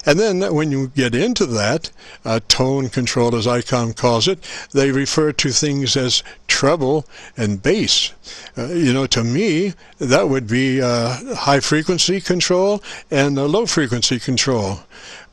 And then when you get into that uh, tone control, as ICOM calls it, they refer to things as treble and bass. Uh, you know, to me, that would be uh, high frequency control and low frequency control.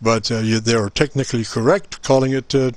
But uh, you, they're technically correct calling it uh,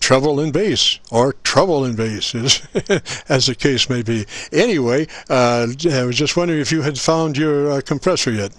treble and bass or trouble and bass, as the case may be. Anyway, uh, I was just wondering if you had found your compressor yet.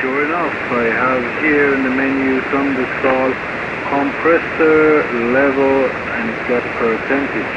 sure enough, I have here in the menu some that's called compressor level and it's got percentage.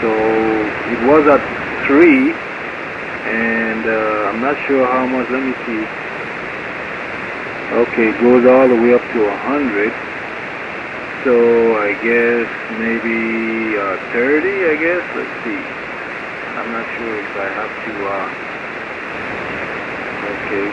So it was at 3 and uh, I'm not sure how much, let me see. Okay, it goes all the way up to 100. So I guess maybe uh, 30, I guess. Let's see. I'm not sure if I have to, uh, okay.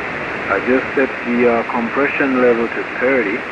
I just set the uh, compression level to 30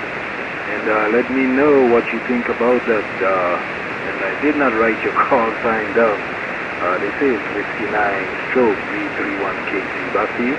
and uh, let me know what you think about that. Uh, and I did not write your call sign down. Uh, they say it's 59 stroke V31KC. Back to you.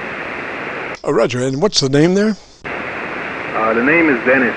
Oh, Roger, and what's the name there? Uh, the name is Dennis.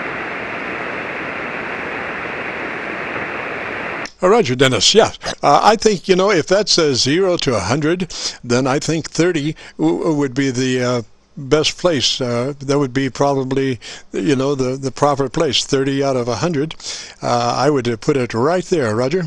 Oh, Roger, Dennis. Yeah, uh, I think you know if that says zero to a hundred, then I think thirty would be the uh, best place. Uh, that would be probably, you know, the, the proper place. 30 out of 100. Uh, I would put it right there, Roger.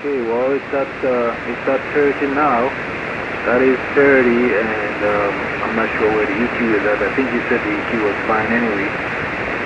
Okay, well, it's at, uh, it's at 30 now. That is 30, and um, I'm not sure where the EQ is at. I think you said the EQ was fine anyway.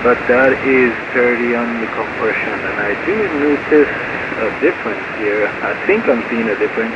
But that is 30 on the compression, and I do notice a difference here. I think I'm seeing a difference.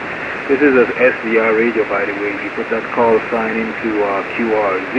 This is an SDR radio, by the way. You put that call sign into uh, QRZ.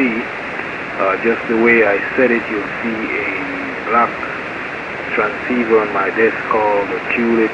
Uh, just the way I said it, you'll see a black transceiver on my desk called the QLIT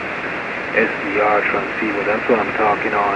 SDR transceiver. That's what I'm talking on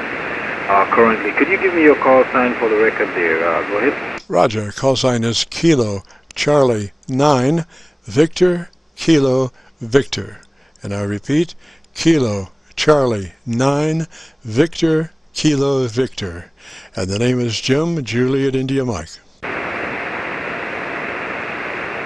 uh, currently. Could you give me your call sign for the record there? Uh, go ahead. Roger. Call sign is Kilo Charlie 9 Victor Kilo Victor. And I repeat, Kilo Charlie 9 Victor Kilo Victor. And the name is Jim Juliet India Mike.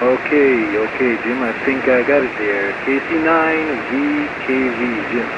Okay, okay, Jim, I think I got it there. KC9VKV, Jim.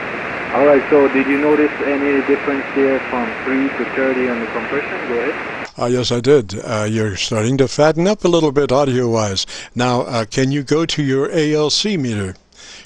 Alright, so did you notice any difference there from 3 to 30 on the compression? Go ahead. Uh, yes, I did. Uh, you're starting to fatten up a little bit audio-wise. Now, uh, can you go to your ALC meter?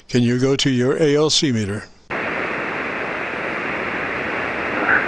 Can you go to your ALC meter?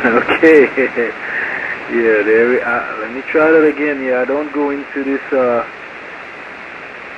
okay. yeah, there. Uh, let me try that again. Yeah, I don't go into this uh,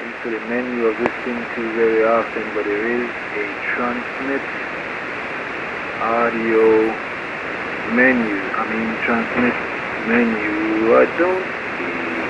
into the menu of this thing too very often, but there is a transmit audio menu. I mean transmit menu. I don't see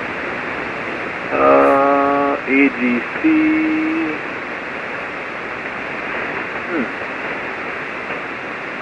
uh, AGC.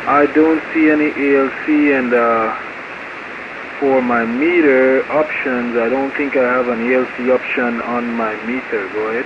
I don't see any ALC and uh, for my meter options, I don't think I have an ALC option on my meter. Go ahead.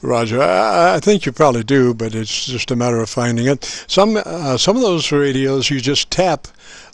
Roger, I, I think you probably do, but it's just a matter of finding it. Some uh, some of those radios you just tap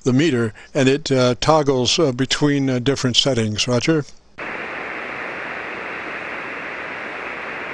the meter and it uh, toggles uh, between uh, different settings. Roger.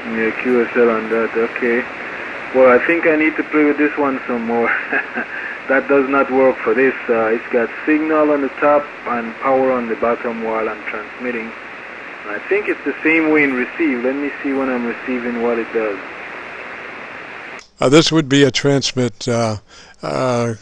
Yeah, QSL on that. Okay. Well, I think I need to play with this one some more. that does not work for this. Uh, it's got signal on the top and power on the bottom while I'm transmitting. I think it's the same way in receive. Let me see when I'm receiving what it does. Uh, this would be a transmit uh, uh,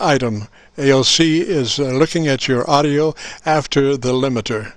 item. ALC is uh, looking at your audio after the limiter.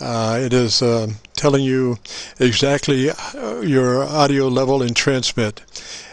Uh, it is uh, telling you exactly your audio level in transmit.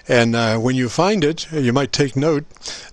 And uh, when you find it, you might take note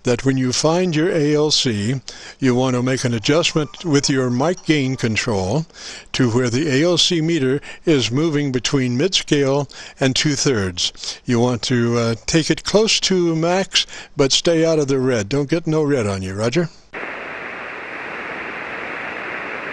that when you find your ALC, you want to make an adjustment with your mic gain control to where the ALC meter is moving between mid-scale and two-thirds. You want to uh, take it close to max, but stay out of the red. Don't get no red on you, Roger.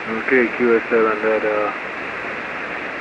Okay, QSL on that. Uh,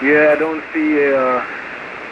yeah, I don't see a, uh,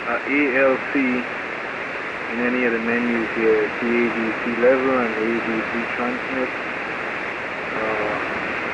a ALC in any of the menus here, CAGC level and AGC transmit. Uh,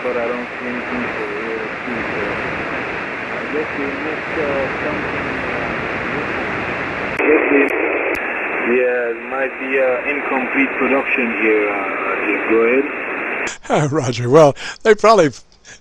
but I don't see anything for ALC, so I guess we missed uh, something. Uh, yeah, it might be uh, incomplete production here. Uh, go ahead. Roger. Well, they probably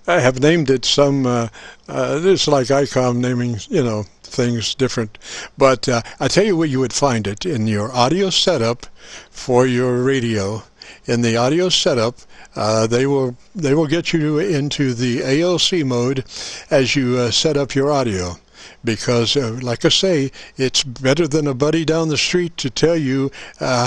have named it some. Uh, uh, it's like ICOM naming, you know, things different. But uh, I tell you where you would find it in your audio setup for your radio. In the audio setup, uh, they will they will get you into the ALC mode as you uh, set up your audio because, uh, like I say, it's better than a buddy down the street to tell you uh,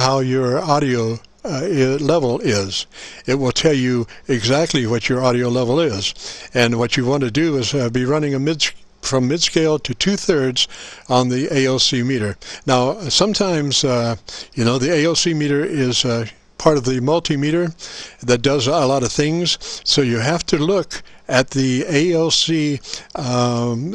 how your audio uh, level is. It will tell you exactly what your audio level is. And what you want to do is uh, be running a mid from mid-scale to two-thirds on the ALC meter. Now, sometimes, uh, you know, the ALC meter is uh, part of the multimeter that does a lot of things, so you have to look at the ALC um,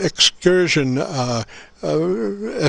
excursion uh, uh,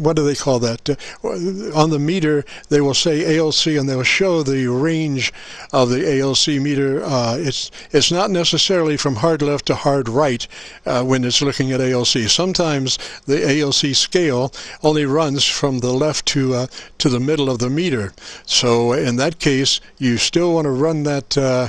what do they call that? Uh, on the meter, they will say ALC, and they will show the range of the ALC meter. Uh, it's it's not necessarily from hard left to hard right uh, when it's looking at ALC. Sometimes the ALC scale only runs from the left to uh, to the middle of the meter. So in that case, you still want to run that, uh,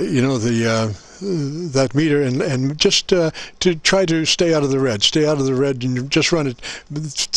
you know, the that meter and and just uh, to try to stay out of the red, stay out of the red, and just run it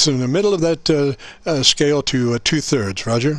in the middle of that uh, uh, scale to uh, two thirds. Roger.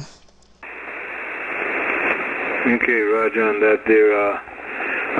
Okay, Roger, on that there, uh,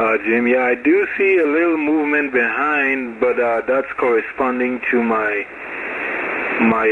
uh, Jim. Yeah, I do see a little movement behind, but that's corresponding to my my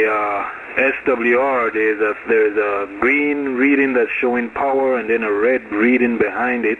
SWR. There's a there's a green reading that's showing power, and then a red reading behind it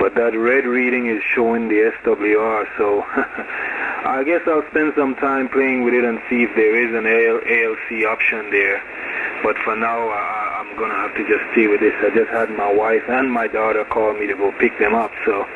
but that red reading is showing the SWR, so I guess I'll spend some time playing with it and see if there is an ALC option there. But for now, I, I'm going to have to just stay with this. I just had my wife and my daughter call me to go pick them up, so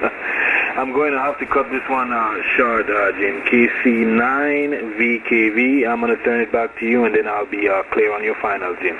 I'm going to have to cut this one uh, short, uh, Jim. KC9VKV. I'm going to turn it back to you, and then I'll be uh, clear on your final, Jim.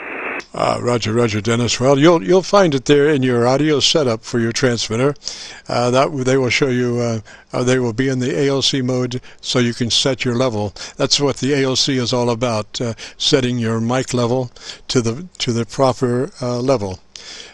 Uh, Roger, Roger, Dennis. Well, you'll you'll find it there in your audio setup for your transmitter. Uh, that they will show you. Uh, they will be in the ALC mode, so you can set your level. That's what the ALC is all about: uh, setting your mic level to the to the proper uh, level.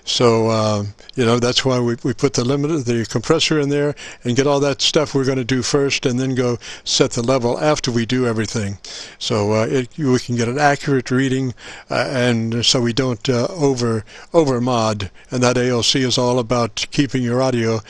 So uh, you know that's why we, we put the limiter, the compressor in there, and get all that stuff we're going to do first, and then go set the level after we do everything. So uh, it, we can get an accurate reading, uh, and so we don't over over mod. And that ALC is all about keeping your audio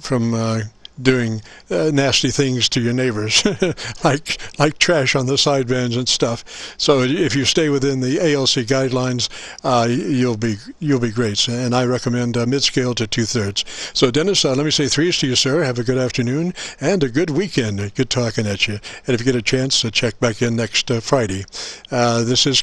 from doing uh, nasty things to your neighbors, like like trash on the sidebands and stuff. So if you stay within the ALC guidelines, uh, you'll be you'll be great. And I recommend uh, mid-scale to two-thirds. So Dennis, uh, let me say threes to you, sir. Have a good afternoon and a good weekend. Good talking at you. And if you get a chance, uh, check back in next uh, Friday. this is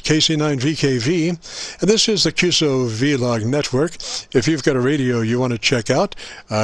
KC9VKV, and this is the QSO Vlog Network. If you've got a radio you want to check out,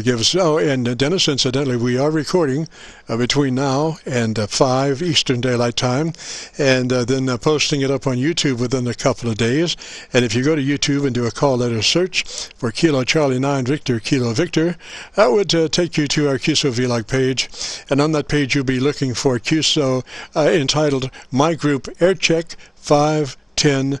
give us. Oh, and Dennis, incidentally, we are recording uh, between now and uh, 5 Eastern Daylight Time, and uh, then uh, posting it up on YouTube within a couple of days. And if you go to YouTube and do a call letter search for Kilo Charlie 9 Victor Kilo Victor, that would uh, take you to our QSO vlog page. And on that page, you'll be looking for QSO uh, entitled My Group Air Check 510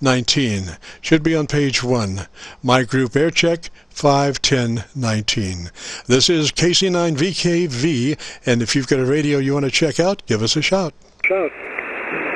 19. Should be on page 1. My group air check 51019. This is KC9VKV, and if you've got a radio you want to check out, give us a shout. Shout.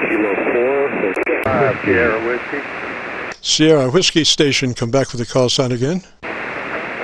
Kilo Sierra Whiskey. Sierra Whiskey Station, come back with the call sign again.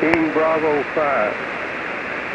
King Bravo 5,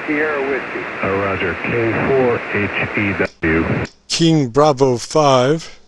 Sierra Whiskey. Uh, roger, K4HEW. King Bravo 5.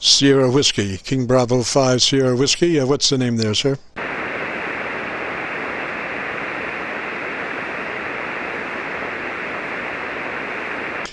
Sierra Whiskey. King Bravo 5, Sierra Whiskey. Uh, what's the name there, sir?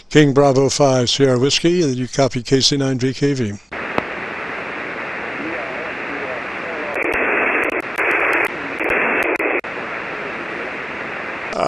King Bravo 5, Sierra Whiskey, you copy KC9VKV.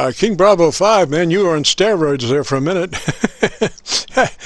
Uh, King Bravo Five, man, you were on steroids there for a minute.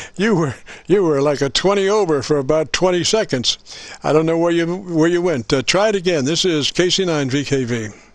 you were you were like a 20 over for about 20 seconds. I don't know where you where you went. Uh, try it again. This is KC9 VKV.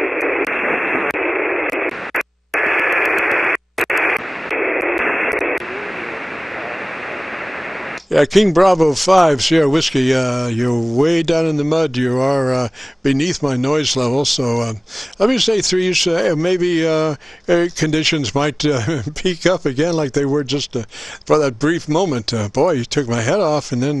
Yeah, King Bravo 5, Sierra Whiskey, uh, you're way down in the mud. You are uh, beneath my noise level. So uh, let me say threes, uh, maybe uh, uh, conditions might peak up again like they were just for that brief moment. boy, you took my head off. And then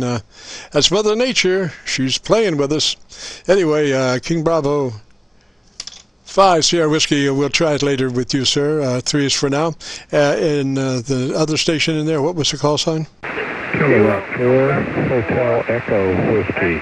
that's Mother Nature. She's playing with us. Anyway, King Bravo Five Sierra Whiskey. We'll try it later with you, sir. Uh, three is for now. Uh, in uh, the other station in there, what was the call sign? Kilowatt 4 Hotel Echo Whiskey.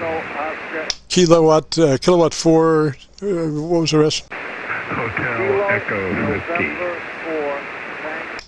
Kilowatt, uh, Kilowatt 4, uh, what was the rest? Hotel Echo Whiskey.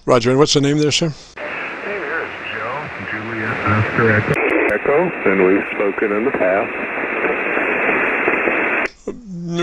Roger, and what's the name there, sir? Hey, there's Joe, Julia Oscar Echo. Echo, and we've spoken in the past.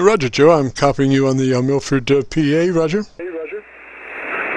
Roger, Joe, I'm copying you on the uh, Milford uh, PA, Roger. Hey, Roger.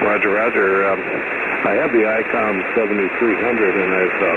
Roger, Roger. Um, I have the ICOM 7300, and I've uh,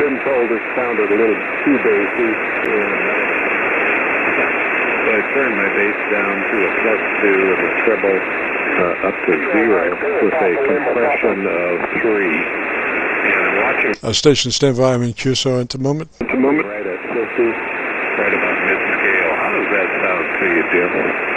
been told it sounded a little too bassy. And, uh, so I turned my bass down to a plus two and the treble uh, up to zero with a compression of three. And I'm watching. Uh, station standby. I'm in QSO at the moment. At the moment, right at 50, right about mid-scale. How does that sound to you, Jim?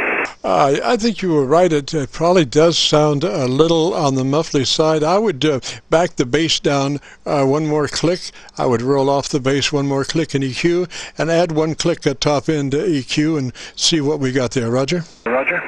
Uh, I think you were right. It, it, probably does sound a little on the muffly side. I would uh, back the bass down uh, one more click. I would roll off the bass one more click in EQ and add one click at top end EQ and see what we got there. Roger? Roger.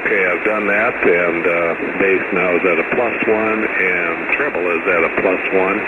Okay, I've done that, and uh, bass now is at a plus one, and treble is at a plus one.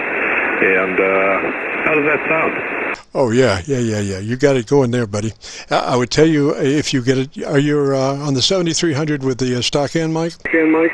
And uh, how does that sound? Oh yeah, yeah, yeah, yeah. You got it going there, buddy. I, I would tell you if you get it. Are you uh, on the 7300 with the uh, stock end mic? Stock mic.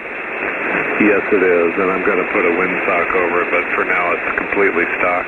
Yes, it is, and I'm going to put a windsock over it, but for now it's completely stock.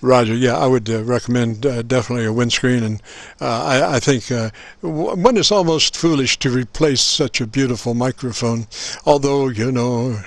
Roger. Yeah, I would uh, recommend uh, definitely a windscreen, and uh, I, I, think uh, one is almost foolish to replace such a beautiful microphone. Although you know,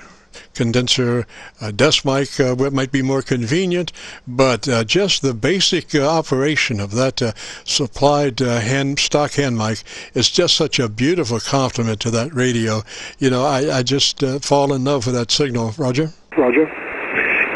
condenser uh, desk mic uh, might be more convenient, but uh, just the basic uh, operation of that uh, supplied uh, hand stock hand mic is just such a beautiful complement to that radio. You know, I, I just fall in love with that signal. Roger? Roger.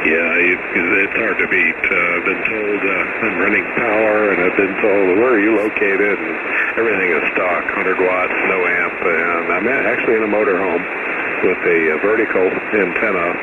Yeah, it's hard to beat. I've been told I'm running power, and I've been told where are you located, and everything is stock, 100 watts, no amp, and I'm actually in a motorhome with a, a vertical antenna,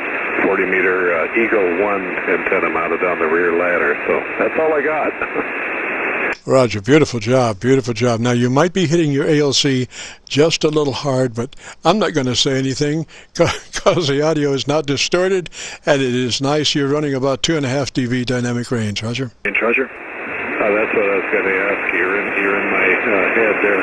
40 meter uh, Eagle 1 antenna mounted on the rear ladder. So that's all I got. Roger, beautiful job, beautiful job. Now you might be hitting your ALC just a little hard, but I'm not going to say anything because the audio is not distorted and it is nice. You're running about two and a half dB dynamic range, Roger. Range, Roger. Oh, that's what I was going to ask. You're in, you're in my uh, head there.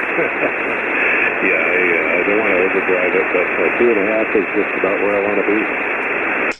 yeah, I, uh, I don't want to overdrive it, but uh, two and a half is just about where I want to be.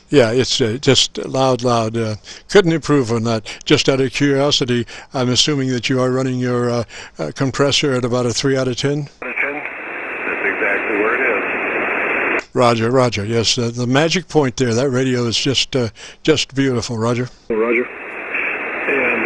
Yeah, it's uh, just loud, loud. Uh, couldn't improve on that. Just out of curiosity, I'm assuming that you are running your uh, uh compressor at about a 3 out of 10? Out of 10? That's exactly where it is. Roger, Roger. Yes, uh, the magic point there. That radio is just uh, just beautiful, Roger. Roger. And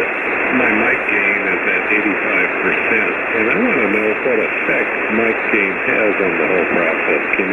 my mic gain is at 85%. And I want to know what effect mic gain has on the whole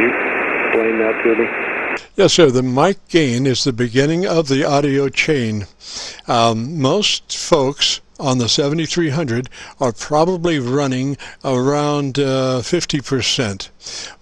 you explain that to me? Yes, sir. The mic gain is the beginning of the audio chain. Um, most folks on the 7300 are probably running around uh, 50%.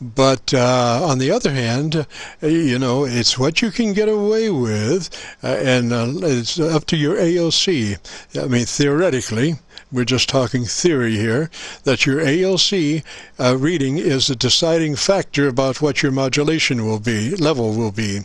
But uh, on the other hand, uh, you know, it's what you can get away with, uh, and uh, it's up to your ALC. I mean, theoretically, we're just talking theory here, that your ALC uh, reading is a deciding factor about what your modulation will be, level will be.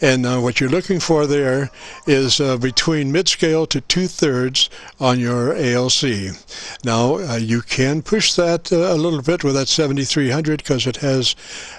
And uh, what you're looking for there is uh, between mid-scale to two-thirds on your ALC. Now, uh, you can push that uh, a little bit with that 7300 because it has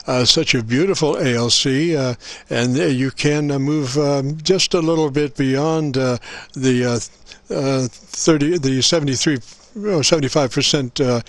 uh, such a beautiful ALC, and you can move um, just a little bit beyond the uh, 30, the 73 or 75% uh,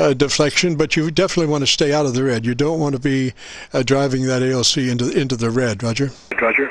uh, deflection, but you definitely want to stay out of the red. You don't want to be uh, driving that ALC into into the red, Roger. Roger.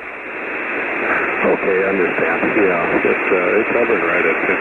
Okay, I understand. Yeah, it's uh, it's hovering right at 50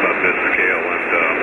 about mid scale, and um,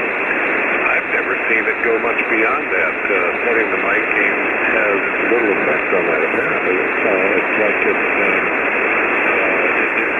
I've never seen it go much beyond that. Uh, setting the mic gain has little effect on that. Apparently, it's, uh, it's like it. Um, uh, it, it,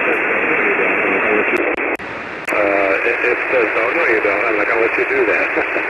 uh, it, says, oh, no, you don't. I'm let you do that.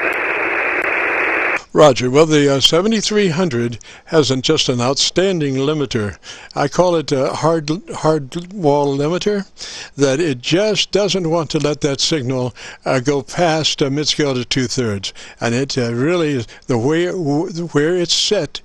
Roger. Well, the uh, 7300 has an, just an outstanding limiter. I call it a hard, hard wall limiter, that it just doesn't want to let that signal uh, go past uh, mid-scale to two-thirds. And it uh, really, is the way, where it's set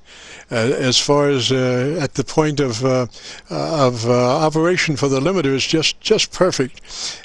Uh, as far as uh, at the point of uh, uh of uh, operation for the limiter is just just perfect,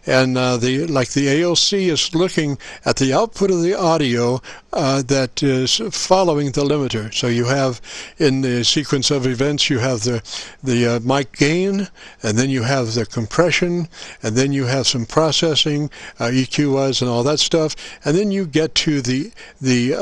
and the like the ALC is looking at the output of the audio that is following the limiter. So you have in the sequence of events you have the the mic gain, and then you have the compression, and then you have some processing, EQ and all that stuff, and then you get to the the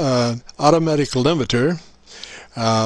automatic limiter. uh,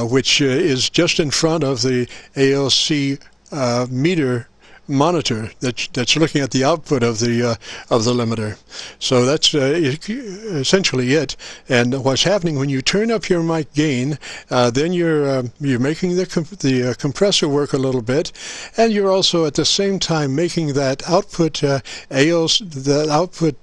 which uh, is just in front of the ALC uh, meter monitor that that's looking at the output of the uh, of the limiter. So that's uh, essentially it. And what's happening when you turn up your mic gain, uh, then you're uh, you're making the comp the uh, compressor work a little bit, and you're also at the same time making that output uh, AOS that output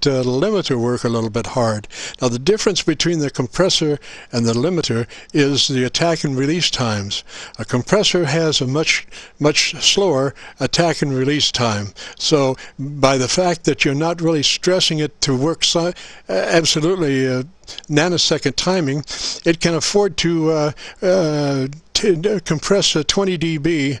limiter work a little bit hard. Now the difference between the compressor and the limiter is the attack and release times. A compressor has a much much slower attack and release time. So by the fact that you're not really stressing it to work si uh, absolutely uh, nanosecond timing, it can afford to uh, uh, uh, compress a 20 dB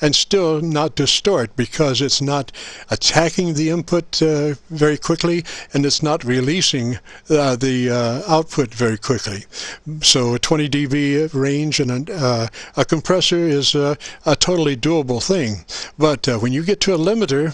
and still not distort because it's not attacking the input uh, very quickly and it's not releasing uh, the uh, output very quickly. So a 20 dB range and a, uh, a compressor is a, a, totally doable thing. But uh, when you get to a limiter,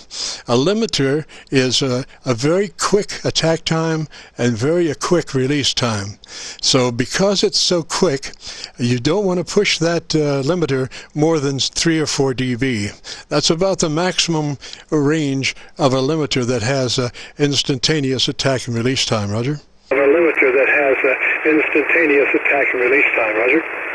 a limiter is a, a very quick attack time and very a quick release time. So because it's so quick, you don't want to push that that uh, limiter more than 3 or 4 dB. That's about the maximum range of a limiter that has uh, instantaneous attack and release time, Roger. Of a limiter that has uh, instantaneous attack and release time, Roger.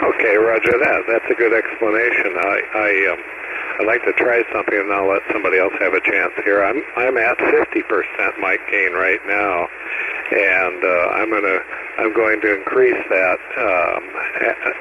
Okay, Roger that. That's a good explanation. I, I, um, I'd like to try something and I'll let somebody else have a chance here. I'm, I'm at 50% mic gain right now and uh, I'm to I'm going to increase that um,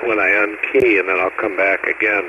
when I unkey, and then I'll come back again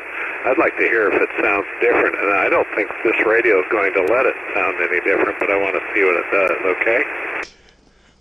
I'd like to hear if it sounds different. And I don't think this radio is going to let it sound any different, but I want to see what it does. Okay.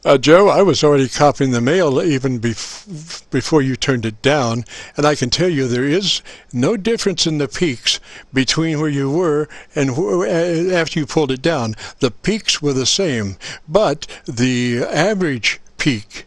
Uh, Joe, I was already copying the mail even bef- before you turned it down, and I can tell you there is no difference in the peaks between where you were and wh- uh, after you pulled it down. The peaks were the same, but the average peak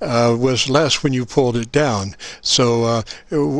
uh, was less when you pulled it down. So uh,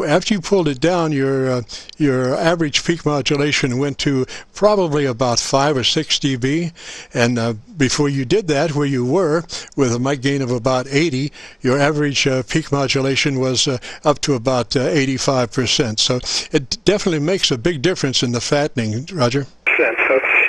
after you pulled it down, your uh, your average peak modulation went to probably about five or six dB. And uh, before you did that, where you were with a mic gain of about 80, your average uh, peak modulation was uh, up to about 85%. So it definitely makes a big difference in the fattening, Roger. So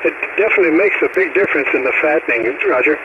it definitely makes a big difference in the fattening, Roger.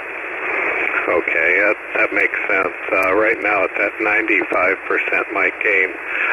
Okay, that, makes sense. Uh, right now it's at 95% mic gain.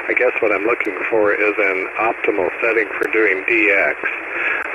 I guess what I'm looking for is an optimal setting for doing DX.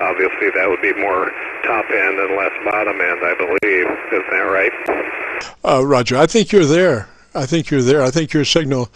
Obviously, that would be more top end and less bottom end, I believe. Isn't that right? Uh, Roger, I think you're there. I think you're there. I think your signal,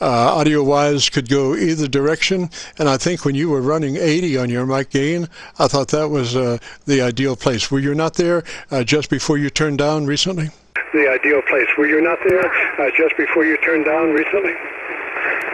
uh, audio-wise, could go either direction. And I think when you were running 80 on your mic gain, I thought that was uh, the ideal place. Were you not there uh, just before you turned down recently? The ideal place. Were you not there uh, just before you turned down recently?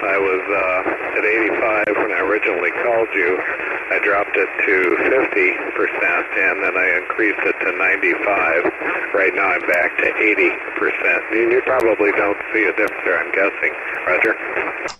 I was uh, at 85 when I originally called you. I dropped it to 50%, and then I increased it to 95. Right now I'm back to 80%. You, you probably don't see a difference there, I'm guessing. Roger?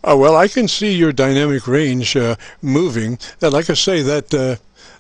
Uh, well, I can see your dynamic range uh, moving. And like I say, that uh,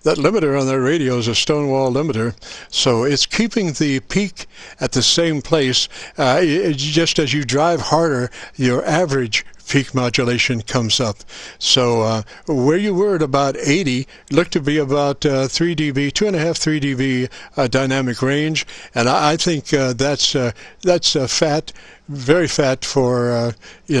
that limiter on that radio is a Stonewall limiter, so it's keeping the peak at the same place. Uh, it, just as you drive harder, your average peak modulation comes up. So uh, where you were at about 80 looked to be about uh, 3 dB, 2.5, 3 dB uh, dynamic range, and I, I think uh, that's uh, that's fat, very fat for uh, you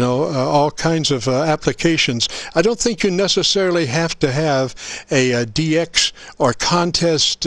know uh, all kinds of uh, applications. I don't think you necessarily have to have a, DX or contest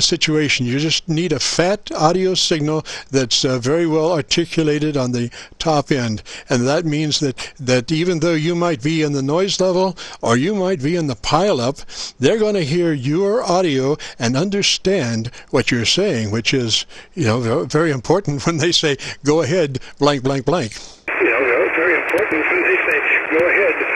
situation. You just need a fat audio signal that's very well articulated on the top end, and that means that that even though you might be in the noise level or you might be in the pileup, they're going to hear your audio and understand what you're saying, which is you know very important when they say go ahead blank blank blank. You know, very important when they say go ahead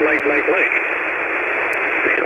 blank blank blank.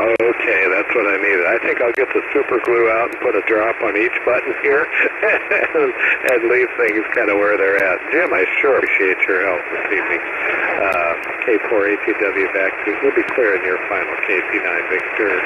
Okay, that's what I needed. I think I'll get the super glue out and put a drop on each button here and, and leave things kind of where they're at. Jim, I sure appreciate your help this evening. Uh, K4ATW back to, we'll be clear in your final KC9 Victor,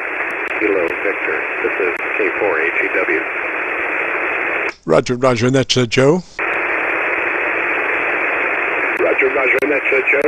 Kilo Victor. This is K4ATW. Roger, Roger, and that's uh, Joe. Roger, Uh, Joe.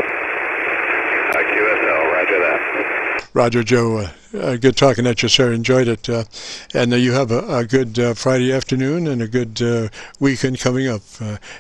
QSL, Roger that. Roger, Joe, uh, uh, good talking at you, sir. Enjoyed it. Uh, and uh, you have a, a good uh, Friday afternoon and a good weekend coming up.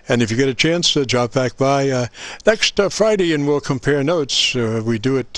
and if you get a chance, drop back by next Friday and we'll compare notes. we do it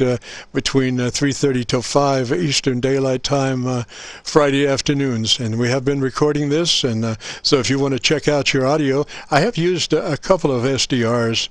between 3.30 till 5 Eastern Daylight Time Friday afternoons. And we have been recording this. And so if you want to check out your audio, I have used a couple of SDRs.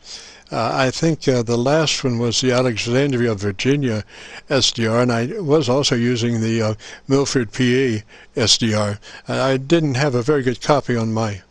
Uh, I think uh, the last one was the Alexandria, Virginia SDR, and I was also using the uh, Milford, PA SDR. I didn't have a very good copy on my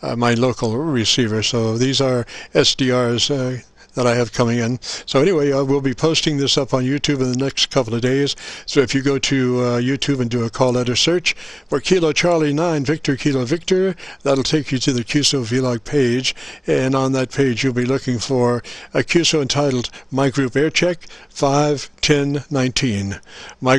uh, my local receiver, so these are SDRs uh, that I have coming in. So anyway, uh, we'll be posting this up on YouTube in the next couple of days. So if you go to uh, YouTube and do a call letter search for Kilo Charlie 9 Victor Kilo Victor, that'll take you to the QSO vlog page. And on that page, you'll be looking for a QSO entitled My Group Air Check 51019. My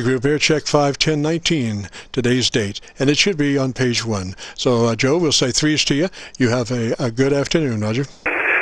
Group Air Check 51019, today's date. And it should be on page one. So uh, Joe, we'll say threes to you. You have a, a good afternoon, Roger.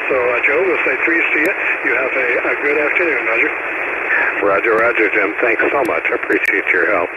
So, uh, Joe, we'll say threes to you. You have a, a good afternoon, Roger. Roger, Roger, Jim. Thanks so much. I appreciate your help.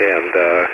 And uh,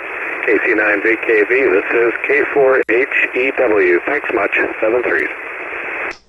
KC9VKV, this is K4HEW. Thanks much. Seven threes.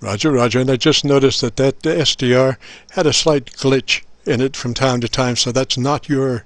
Roger, Roger. And I just noticed that that SDR had a slight glitch in it from time to time. So that's not your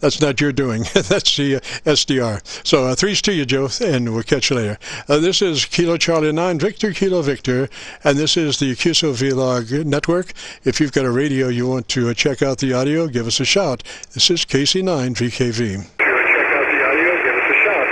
that's not your doing. that's the uh, SDR. So uh, threes to you, Joe, and we'll catch you later. Uh, this is Kilo Charlie 9, Victor Kilo Victor, and this is the QSO Vlog Network. If you've got a radio you want to uh, check out the audio, give us a shout. This is KC9 VKV. Check out the audio, give us a shout.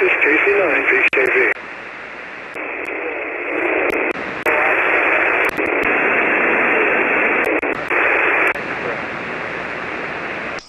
This is KC9 VKV.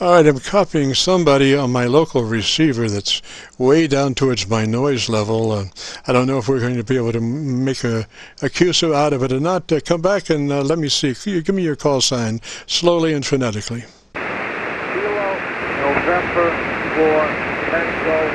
All right, I'm copying somebody on my local receiver that's way down towards my noise level. Uh, I don't know if we're going to be able to make a, a QSO out of it or not. Uh, come back and uh, let me see. You Give me your call sign slowly and phonetically. Kilo November 4 Tango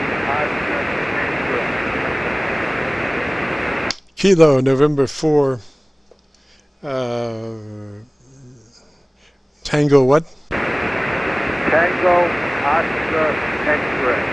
Kilo, November 4, uh, Tango what? Tango Oscar X-ray.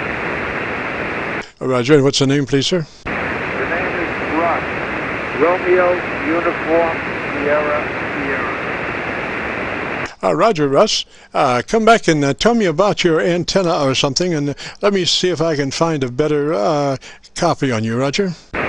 Uh, Roger, and what's the name, please, sir? The name is Russ. Romeo Uniform Sierra Sierra. Uh, Roger, Russ. Uh, come back and uh, tell me about your antenna or something, and let me see if I can find a better uh, copy on you, Roger. Uh,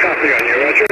copy on you, Roger.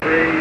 Three.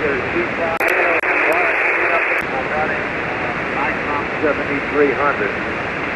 There's two five. I'm running uh, an Icom 7300.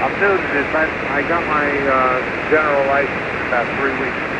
I'm new to this. I, got my uh, general license about three weeks ago.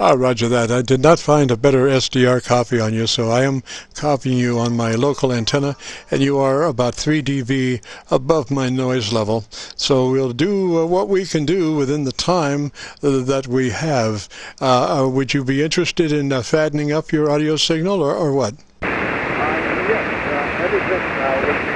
Ah, roger that. I did not find a better SDR copy on you, so I am copying you on my local antenna, and you are about 3 dB above my noise level. So we'll do uh, what we can do within the time uh, that we have. Uh, uh, would you be interested in uh, fattening up your audio signal, or, or what? Uh, yes, uh, everything uh, would be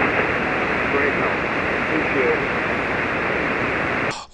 great help. Appreciate it.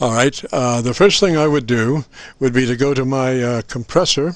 All right. Uh, the first thing I would do would be to go to my uh, compressor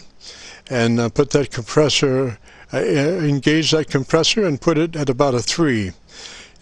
and uh, put that compressor, uh, engage that compressor and put it at about a 3.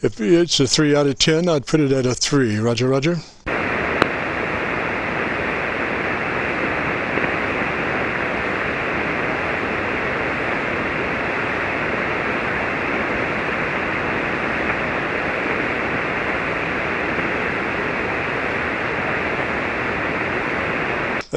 If it's a 3 out of 10, I'd put it at a 3. Roger, roger.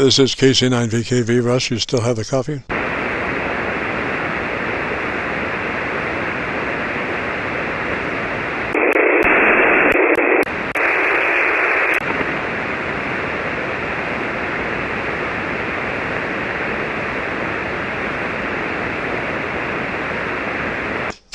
This is KC9VKV. Russ, you still have the coffee?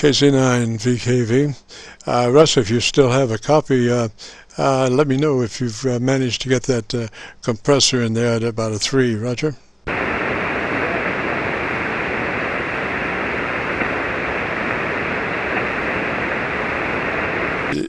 KC9VKV. Uh, Russ, if you still have a copy, uh, uh, let me know if you've uh, managed to get that uh, compressor in there at about a 3. Roger?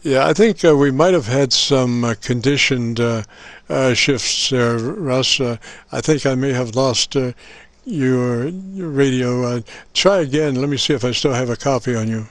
Yeah, I think uh, we might have had some uh, conditioned uh, uh, shifts Russ. I think I may have lost your, your radio. Uh, try again. Let me see if I still have a copy on you.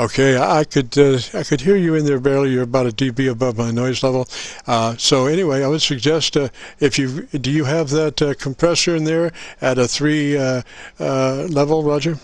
Okay, I could uh, I could hear you in there barely. You're about a dB above my noise level. Uh, so anyway, I would suggest uh, if you do you have that uh, compressor in there at a three uh, uh, level, Roger?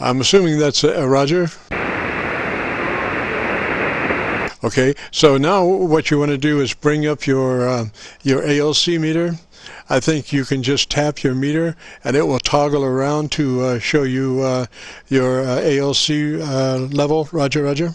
I'm assuming that's a Roger. Okay, so now what you want to do is bring up your uh, your ALC meter. I think you can just tap your meter and it will toggle around to uh, show you uh, your uh, ALC uh, level. Roger, Roger.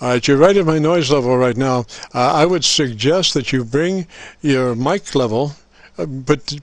All right, you're right at my noise level right now. Uh, I would suggest that you bring your mic level, but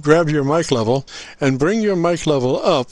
grab your mic level and bring your mic level up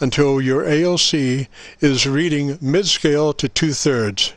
until your ALC is reading mid-scale to two-thirds.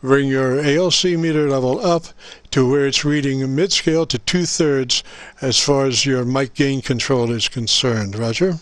Bring your ALC meter level up to where it's reading mid-scale to two-thirds as far as your mic gain control is concerned. Roger?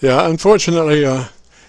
Yeah, unfortunately, uh,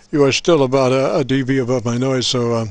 you are still about a, a dB above my noise, so uh,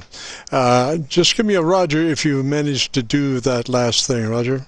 uh, just give me a Roger if you managed to do that last thing, Roger.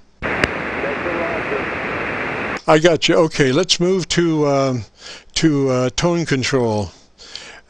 I got you. Okay, let's move to um, to uh, tone control.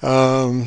Um,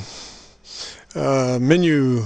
uh, menu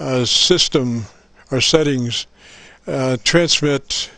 uh, system or settings uh, transmit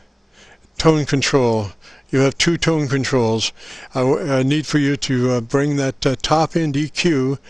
tone control you have two tone controls. I, need for you to uh, bring that uh, top end EQ,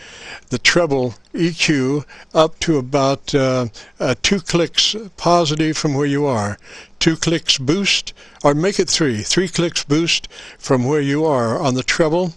the treble EQ, up to about uh, uh, two clicks positive from where you are. Two clicks boost, or make it three. Three clicks boost from where you are on the treble.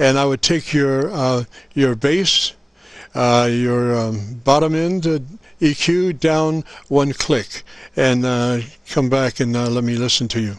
And I would take your, uh, your bass, uh, your um, bottom end EQ down one click and come back and let me listen to you.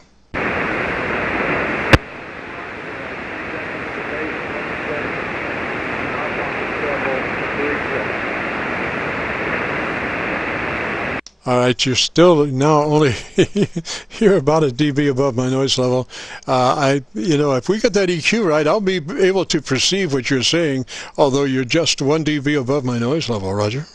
All right, you're still now only you're about a dB above my noise level. Uh, I, you know, if we get that EQ right, I'll be able to perceive what you're saying, although you're just one dB above my noise level, Roger.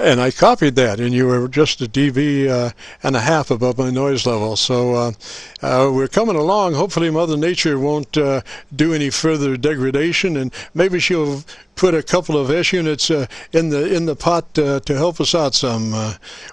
And I copied that, and you were just a dB uh, and a half above my noise level. So uh, uh, we're coming along. Hopefully, Mother Nature won't uh, do any further degradation, and maybe she'll put a couple of S units uh, in the in the pot uh, to help us out some.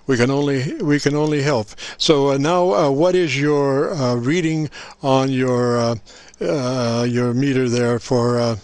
we can only we can only help. So now, what is your reading on your your meter there for?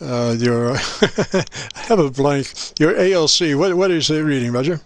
Uh, your I have a blank. Your ALC. What what is it reading, Roger?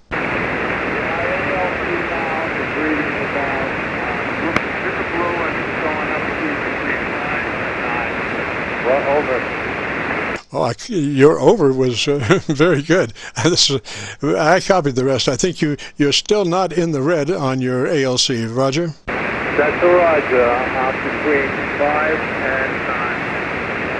Oh, I, your over was uh, very good. This is, I copied the rest. I think you you're still not in the red on your ALC, Roger. That's a Roger. I'm between five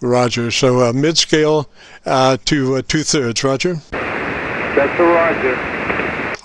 Roger. So uh, mid scale uh, to uh, two thirds, Roger. That's a Roger.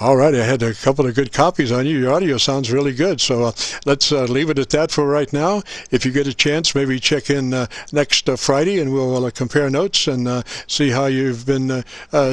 All right, I had a couple of good copies on you. Your audio sounds really good. So uh, let's uh, leave it at that for right now. If you get a chance, maybe check in uh, next uh, Friday and we'll uh, compare notes and uh, see how you've been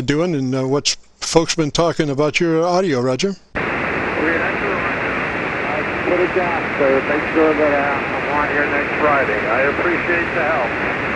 doing and what's folks been talking about your audio, Roger. Put it down, sir. Make sure that I'm on here next Friday. I appreciate the help.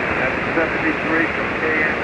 73 from KN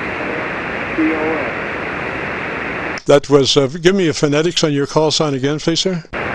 That was, uh, give me a phonetics on your call sign again, please, sir. K, uh,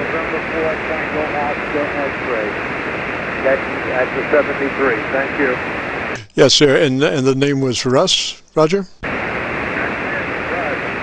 November 4, Tango Oscar X-ray. That's at the 73. Thank you. Yes, sir. And, and the name was Russ, Roger?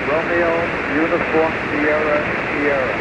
Romeo, Uniform, Sierra, Sierra.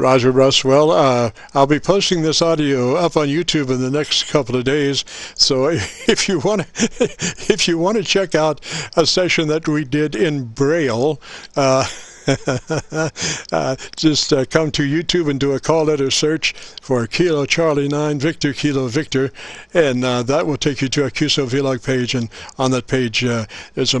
Roger Russ. Well, uh, I'll be posting this audio up on YouTube in the next couple of days. So if you want to, if you want to check out a session that we did in Braille. Uh, uh, just uh, come to YouTube and do a call letter search for Kilo Charlie 9 Victor Kilo Victor, and uh, that will take you to a QSO vlog page. And on that page, uh, there's a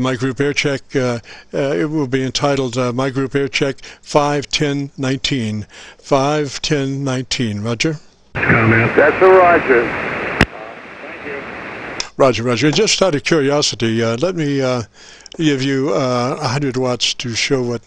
My Group Air Check. Uh, uh, it will be entitled My Group Air Check 51019. 51019. Roger? Comment. That's a Roger. Roger, Roger. Just out of curiosity, let me give you uh, 100 watts to show what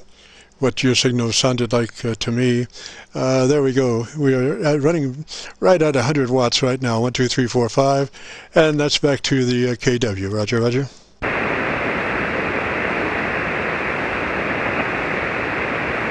what your signal sounded like uh, to me. Uh, there we go. We are running right at 100 watts right now. One, two, three, four, five, and that's back to the uh, KW. Roger, Roger.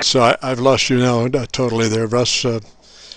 So I, have lost you now uh, totally there, Russ. Uh,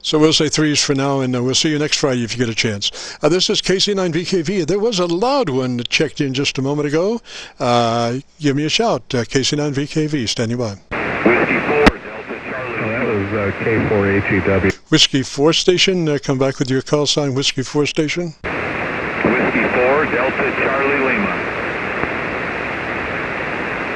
so we'll say threes for now, and uh, we'll see you next Friday if you get a chance. Uh, this is KC9VKV. There was a loud one that checked in just a moment ago. Uh, give me a shout. Uh, KC9VKV, standing by. Whiskey 4, Delta Charlie. Oh, that was uh, K4HEW. Whiskey 4 station, uh, come back with your call sign, Whiskey 4 station. Whiskey 4, Delta Charlie Lima.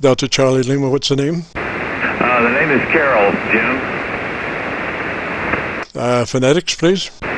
Delta Charlie Lima, what's the name? Uh, the name is Carroll, Jim. Uh, phonetics, please. uh,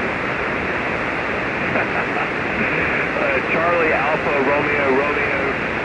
Charlie Alpha Romeo Romeo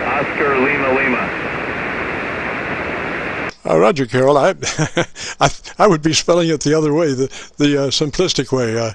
Oscar Lima Lima. Uh, Roger Carroll, I, I, I would be spelling it the other way, the the uh, simplistic way. Uh,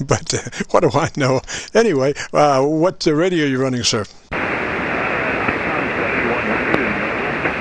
but uh, what do I know? Anyway, uh, what radio are you running, sir?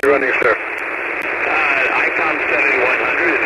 You're running, sir. Icom 7100.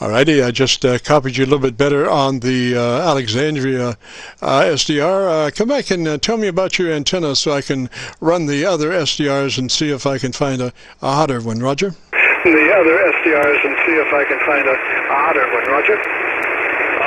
All righty, I just uh, copied you a little bit better on the uh, Alexandria uh, SDR. Uh, come back and uh, tell me about your antenna so I can run the other SDRs and see if I can find a, a hotter one. Roger? The other SDRs and see if I can find a hotter one. Roger.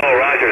Oh, Roger.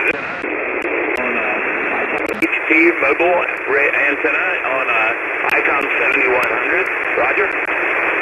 On uh, HP mobile ra- antenna on uh, Icom 7100. Roger.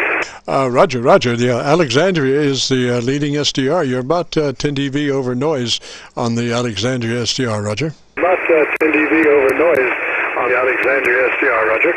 Uh, Roger, Roger. The uh, Alexandria is the uh, leading SDR. You're about uh, 10 dB over noise on the Alexandria SDR, Roger. About uh, 10 dB over noise on the Alexandria SDR. Roger.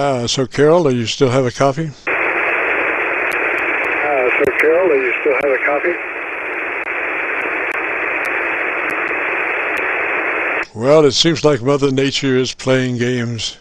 Uh, so, Carroll, do you still have a copy? Uh, so, Carroll, do you still have a copy? Well, it seems like Mother Nature is playing games.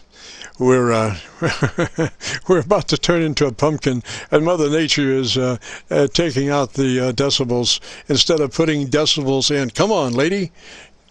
We're uh, we're about to turn into a pumpkin, and Mother Nature is uh, uh, taking out the uh, decibels instead of putting decibels in. Come on, lady,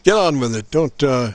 get on with it. Don't uh,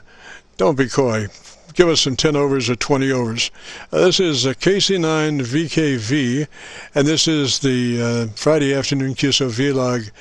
don't be coy. Give us some 10 overs or 20 overs. Uh, this is a KC9 VKV, and this is the uh, Friday afternoon QSO Vlog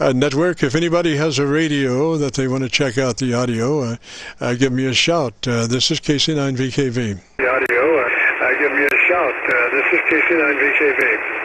uh, network. If anybody has a radio that they want to check out the audio, uh, uh, give me a shout. Uh, this is KC9 VKV. The audio, uh, uh, give me a shout. Uh, this is KC9 VKV.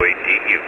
Wait, DU.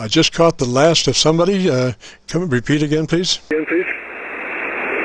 I just caught the last of somebody. Uh, come repeat again, please. Again, please.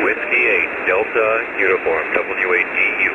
Whiskey 8 Delta Uniform W8DU.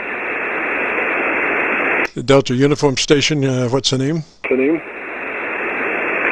The Delta Uniform Station. Uh, what's the name? The name? My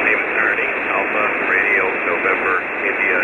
name is Ernie. Alpha Radio November India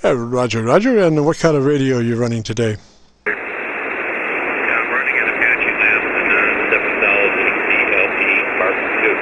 Echo. Uh, Roger, Roger. And what kind of radio are you running today? Yeah, I'm running an Apache Lab and uh, 7000 DLE Mark II.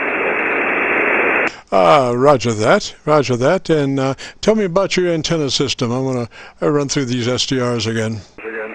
Ah, Roger that. Roger that. And uh, tell me about your antenna system. I want to uh, run through these SDRs again. Again.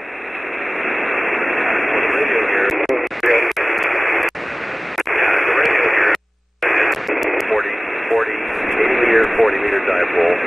The radio here. Yeah, the radio here is 40, 40, 80 meter, 40 meter dipole.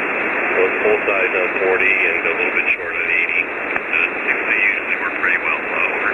So it's full size on 40 and a little bit short on 80. Uh, seems to usually work pretty well. Uh, over.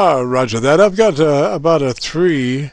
Ah, Roger that. I've got uh, about a three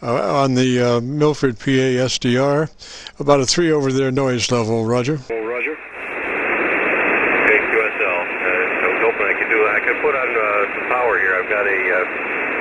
uh, on the uh, Milford PA SDR, about a three over their noise level. Roger. Oh, Roger. Okay, QSL. Uh, I was hoping I could do I could put on uh, some power here. I've got a uh,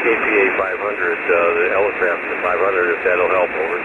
KPA 500, uh, the Elecraft 500, if that'll help over.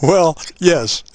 well, yes.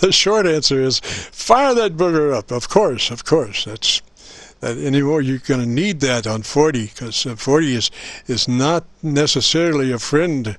the short answer is fire that booger up. Of course, of course. That's that anymore. You're going to need that on 40 because uh, 40 is is not necessarily a friend.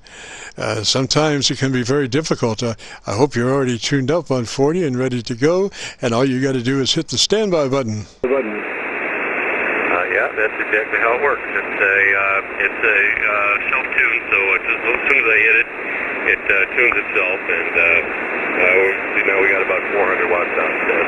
Uh, sometimes it can be very difficult. Uh, I hope you're already tuned up on 40 and ready to go. And all you got to do is hit the standby button. The button. Uh, yeah, that's exactly how it works. It's a uh, it's a uh, self tune, so as soon as I hit it, it tunes itself, and uh, now we got about 400 watts uh,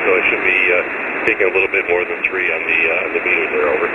so it should be uh, taking a little bit more than three on the uh, on the meter there over.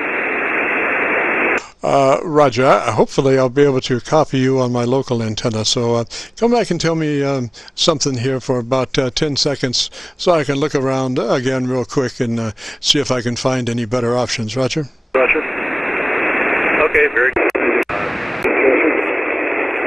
Uh, Roger, hopefully I'll be able to copy you on my local antenna. So uh, come back and tell me um, something here for about uh, 10 seconds so I can look around again real quick and uh, see if I can find any better options. Roger? Roger. Okay, very good.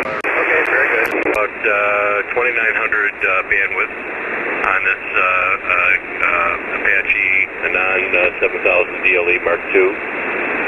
Okay, very good. About uh, 2900 uh, bandwidth on this uh, uh, uh, Apache ANAN uh, 7000 DLE Mark II.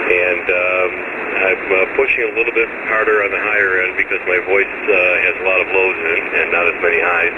And um, I'm uh, pushing a little bit harder on the higher end because my voice uh, has a lot of lows in and not as many highs.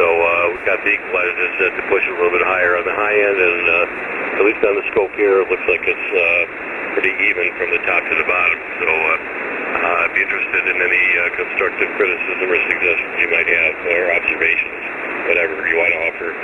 So uh, we've got the equalizers uh, to push a little bit higher on the high end, and uh, at least on the scope here, it looks like it's uh, pretty even from the top to the bottom. So uh, I'd be interested in any uh, constructive criticism or suggestions you might have, or observations, whatever you want to offer.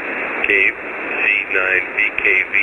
KC9VKV,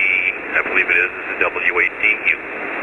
I believe it is. This is W8DU.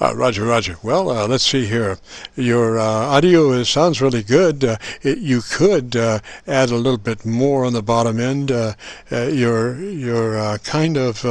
Uh, Roger, Roger. Well, uh, let's see here. Your uh, audio is, sounds really good. Uh, it, you could uh, add a little bit more on the bottom end. Uh, you're you're kind of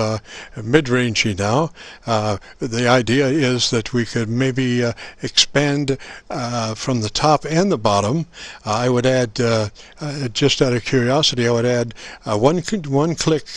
mid-rangey now. the idea is that we could maybe expand from the top and the bottom. I would add, just out of curiosity, I would add one one click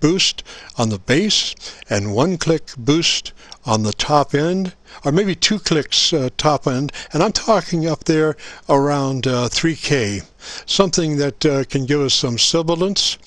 boost on the bass and one click boost on the top end, or maybe two clicks uh, top end, and I'm talking up there around uh, 3K, something that uh, can give us some sibilance.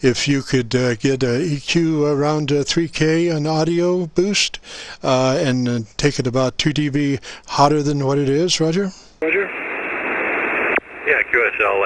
If you could uh, get an EQ around 3K, uh, an audio boost, uh, and take it about 2 dB hotter than what it is, Roger?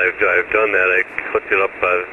Yeah, QSL, I've, I've done that. I clicked it up.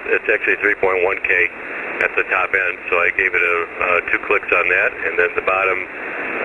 it's actually 3.1K at the top end. So I gave it a, uh, two clicks on that, and then the bottom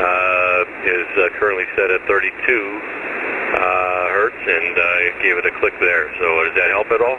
uh, is uh, currently set at 32 uh, hertz, and I gave it a click there. So does that help at all?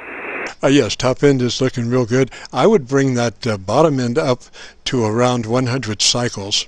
Uh, yes, top end is looking real good. I would bring that uh, bottom end up to around 100 cycles.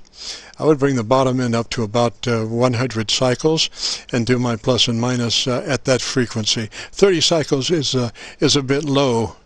I would bring the bottom end up to about uh, 100 cycles and do my plus and minus uh, at that frequency. 30 cycles is uh, is a bit low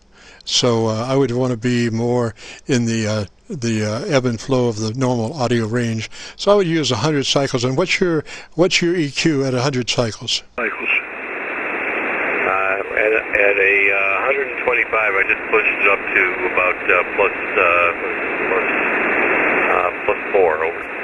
so uh, I would want to be more in the uh, the uh, ebb and flow of the normal audio range. So I would use 100 cycles. And what's your what's your EQ at 100 cycles? Cycles. At, at a uh, 125, I just pushed it up to about plus, plus, plus four over.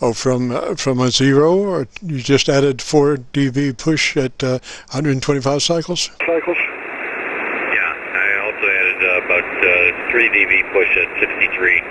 Oh, from from a zero, or you just added four dB push at 125 cycles? Cycles Yeah. I also added uh about uh, 3 dB push at 63.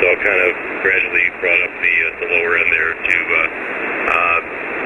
So it kind of gradually brought up the, uh, the lower end there to uh, uh,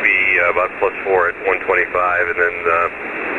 be about plus 4 at 125 and then uh,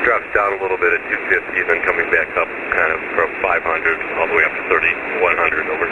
drops down a little bit at 250 and then coming back up kind of from 500 all the way up to 3100 over.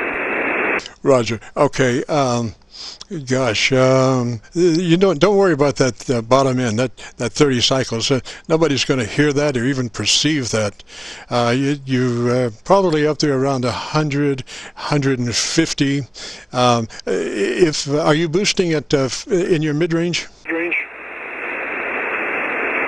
Roger. Okay. Um, Gosh, um, you don't don't worry about that uh, bottom end, that that 30 cycles. Uh, nobody's going to hear that or even perceive that. Uh, you you uh, probably up there around 100, 150. Um, if are you boosting it uh, in your mid range? Range.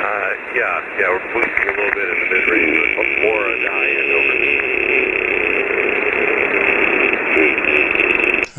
Uh, yeah, yeah, we're boosting a little bit in the mid range, but more on the high end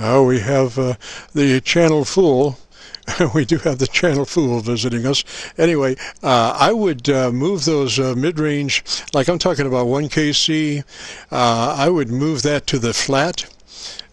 Oh, we have uh, the channel fool. we do have the channel fool visiting us. Anyway, uh, I would uh, move those uh, mid-range, like I'm talking about 1kc, uh, I would move that to the flat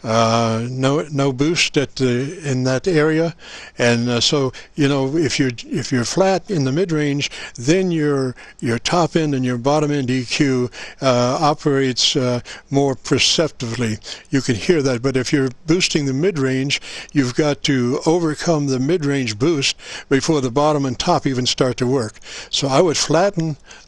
uh, no no boost at the in that area, and uh, so you know if you're if you're flat in the mid range, then your your top end and your bottom end EQ uh, operates uh, more perceptively. You can hear that, but if you're boosting the mid range, you've got to overcome the mid range boost before the bottom and top even start to work. So I would flatten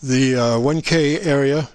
the 1K uh, area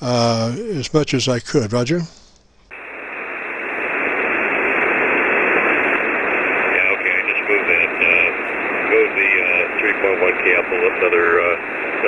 uh, as much as I could. Roger.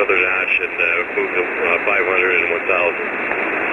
Notch and uh, moved them uh, 500 and 1,000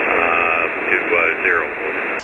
uh, to uh, zero.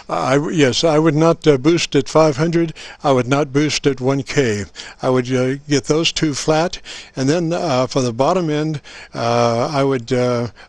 I, yes, I would not uh, boost at 500. I would not boost at 1K. I would uh, get those two flat, and then uh, for the bottom end, uh, I would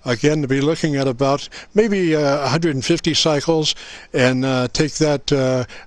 again be looking at about maybe 150 cycles, and take that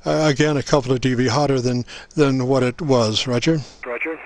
again a couple of dB hotter than than what it was. Roger. Roger.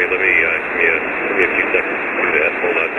Okay, let me, uh, give me a, give me a few seconds to do that. Hold on.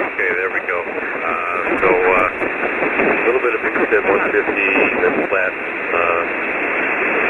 Okay, there we go. Uh, so, uh, a little bit of boost at 150, then flat, uh,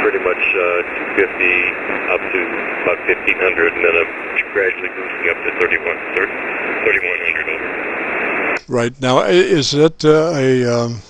pretty much uh, 250 up to about 1500, and then I'm gradually boosting up to 31, 3100 over. Right now, is that uh, a um,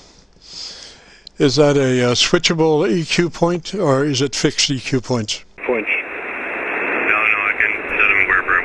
is that a uh, switchable EQ point, or is it fixed EQ points? Points. No, no, I can set them wherever I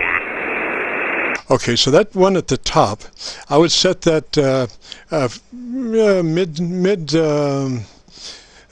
want. Okay, so that one at the top, I would set that uh, uh, mid mid um,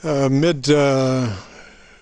uh, mid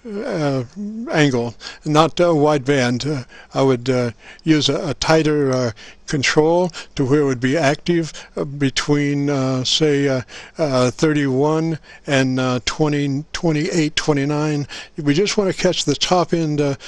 uh, angle, not a wide band. Uh, I would uh, use a, a tighter uh, control to where it would be active uh, between, uh, say, uh, uh, 31 and uh, 20, 28, 29. We just want to catch the top end of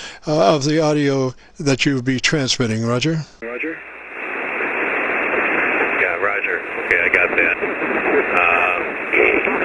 the audio that you would be transmitting, Roger. Roger. Yeah, Roger. Okay, I got that. Um,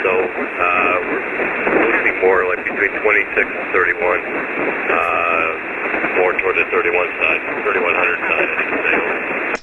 so uh, we're looking more like between 26 and 31, uh, more toward the 31 side, 3100 side, I should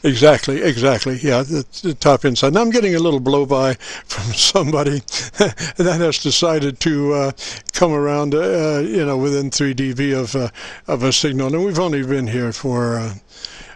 say. Exactly, exactly. Yeah, the, the top inside. Now I'm getting a little blow by from somebody that has decided to uh, come around, uh, you know, within 3 dB of uh, of a signal, and we've only been here for.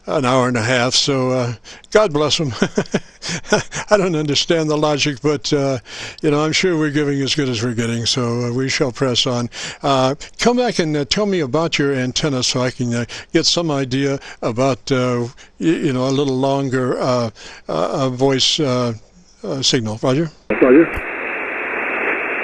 An hour and a half, so uh, God bless them. I don't understand the logic, but uh, you know I'm sure we're giving as good as we're getting, so uh, we shall press on. Uh, come back and uh, tell me about your antenna, so I can uh, get some idea about you, you know a little longer voice signal. Roger. Roger.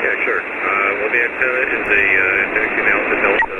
Yeah, sure. Uh, well, the antenna is a uh, Infinity Alpha Delta.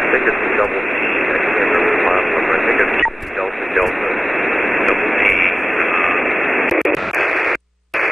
I think it's a double T. I can't remember the model number. I think it's Delta Delta double T.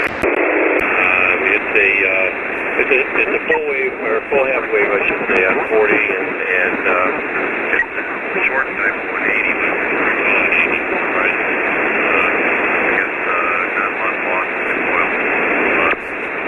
Um, it's a uh, it's a it's a full wave or full half wave, I should say, on 40 and and uh, it's a short type 180, but it's uh, 80, right? Uh, I guess uh, not a lot lost in the coil. But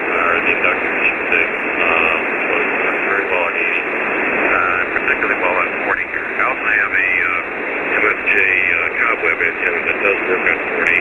or the inductor, I should say, um, was very well at 80, uh, particularly well at 40 here. I also have a uh, MFJ uh, cobweb antenna that does work on 40,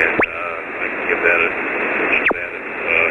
and uh, I can give that a switch to that if uh,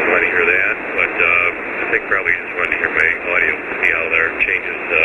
you want to hear that. But uh, I think probably you just want to hear my audio to see how there changes uh,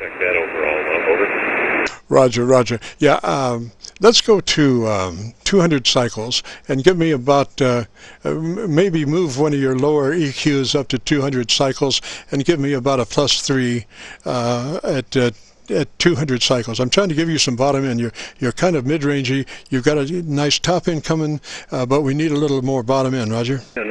affect that overall. Uh, over. Roger, Roger. Yeah, um, let's go to um, 200 cycles and give me about, uh, maybe move one of your lower EQs up to 200 cycles and give me about a plus three uh, at uh, at 200 cycles. I'm trying to give you some bottom end. You're you're kind of mid-rangey. You've got a nice top end coming, uh, but we need a little more bottom end. Roger. And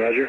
Roger.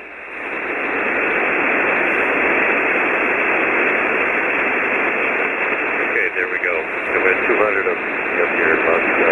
Okay, there we go. So we had 200 of up here, about, uh,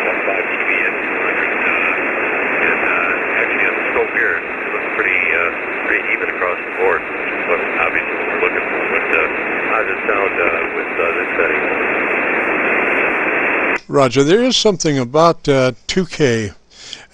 about 5 dB at 200. Uh, and uh, actually on the scope here, it looks pretty, uh, pretty even across the board, which is what obviously what we're looking for. But uh, how does it sound uh, with uh, this setting? Roger. There is something about uh, 2K. Uh,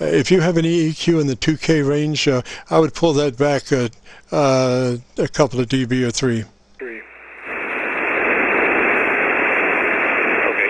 if you have any EQ in the 2K range, uh, I would pull that back uh, uh, a couple of dB or three. Three. Okay,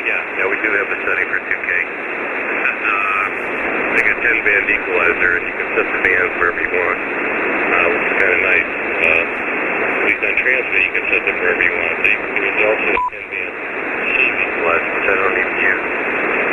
yeah, yeah, we do have the setting for 2K. This is uh, like a 10 band equalizer, and you can set the bands wherever you want, uh, which is kind of nice. Uh, at least on transmit, you can set them wherever you want. So you, there's also a 10 band machine equalizer, which I don't even use.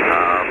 Um,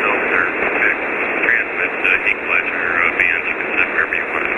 so there's fixed transmit uh, equalizer uh, bands you can set wherever you want.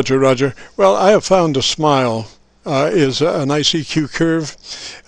Roger, Roger. Well, I have found a smile uh, is a nice EQ curve.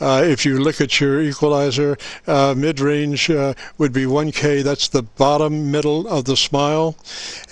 Uh, if you look at your equalizer, uh, mid-range uh, would be 1K. That's the bottom middle of the smile,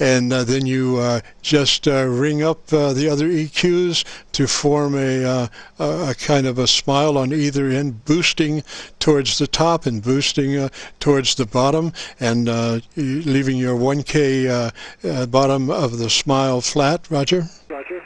and uh, then you uh, just ring up the other EQs to form a, a kind of a smile on either end, boosting towards the top and boosting towards the bottom, and leaving your 1K uh, uh, bottom of the smile flat. Roger. Roger.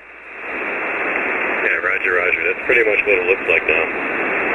Yeah, Roger, Roger. That's pretty much what it looks like now.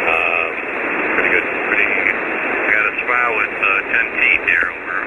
Um, pretty good. Pretty. We got a smile with uh, 10 teeth here over.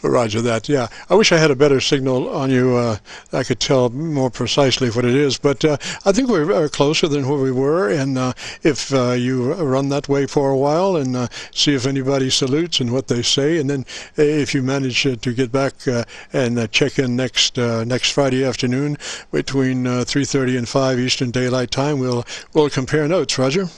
Roger that. Yeah, I wish I had a better signal on you. Uh, I could tell more precisely what it is, but uh, I think we're uh, closer than where we were. And uh, if uh, you run that way for a while and uh, see if anybody salutes and what they say, and then uh, if you manage uh, to get back uh, and uh, check in next uh, next Friday afternoon between uh, 3:30 and 5 Eastern Daylight Time, we'll we'll compare notes. Roger.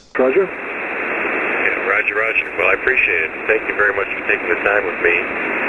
Roger. Yeah, Roger, Roger. Well, I appreciate it. Thank you very much for taking the time with me.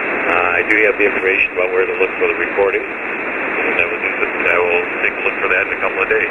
I do have the information about where to look for the recording, I will, I will take a look for that in a couple of days.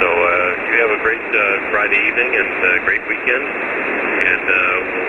So uh, you have a great uh, Friday evening and uh, great weekend. And uh,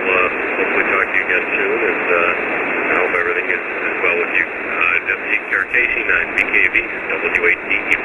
we'll uh, hopefully talk to you again soon. And uh, I hope everything is, is well with you. Uh, take care, Casey, 9VKV, W8DU.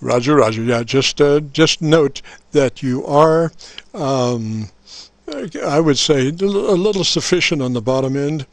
Roger, Roger. Yeah, just uh, just note that you are, um, I would say, a little sufficient on the bottom end.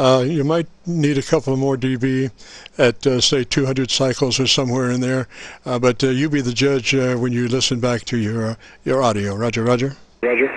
Uh, you might need a couple more dB at, uh, say, 200 cycles or somewhere in there. Uh, but uh, you be the judge uh, when you listen back to your your audio. Roger, Roger. Roger.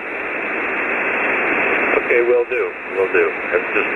Okay, will do. Will do. Let's just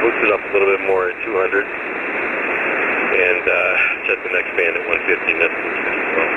boost it up a little bit more at 200 and set the next band at 150. That's well.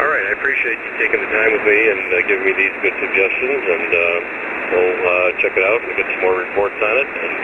All right, I appreciate you taking the time with me and uh, giving me these good suggestions, and uh, we'll uh, check it out and get some more reports on it, and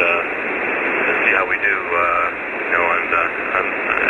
see how we do, you know, on, on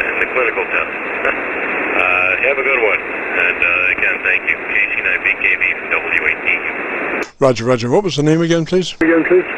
in the clinical test. have a good one, and again, thank you, KC9VKV from W8DU. Roger, Roger. What was the name again, please? Again, please.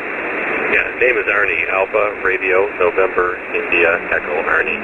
Yeah, name is Arnie. Alpha Radio November India Echo Arnie.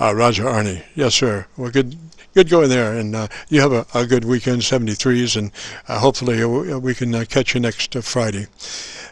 Uh, Roger Arnie. Yes, sir. Well, good good going there, and uh, you have a, a, good weekend, 73s, and uh, hopefully we can uh, catch you next uh, Friday.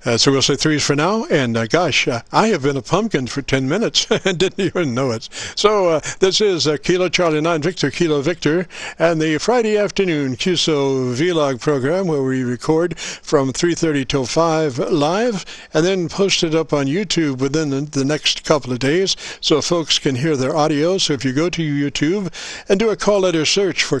Uh, so we'll say threes for now. And uh, gosh, uh, I have been a pumpkin for 10 minutes and didn't even know it. So uh, this is uh, Kilo Charlie 9 Victor Kilo Victor and the Friday afternoon QSO vlog program where we record from 3.30 till 5 live and then post it up on YouTube within the, the next couple of days so folks can hear their audio. So if you go to YouTube and do a call letter search for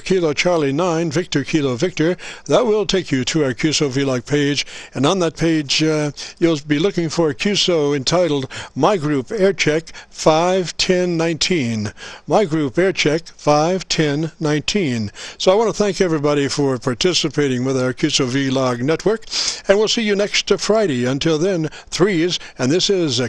Kilo Charlie 9 Victor Kilo Victor, that will take you to our QSO vlog page. And on that page, uh, uh, you'll be looking for a QSO entitled My Group Aircheck 51019. My Group Aircheck 51019. So I want to thank everybody for participating with our QSO vlog network, and we'll see you next Friday. Until then, threes, and this is a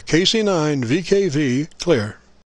KC9 VKV Clear.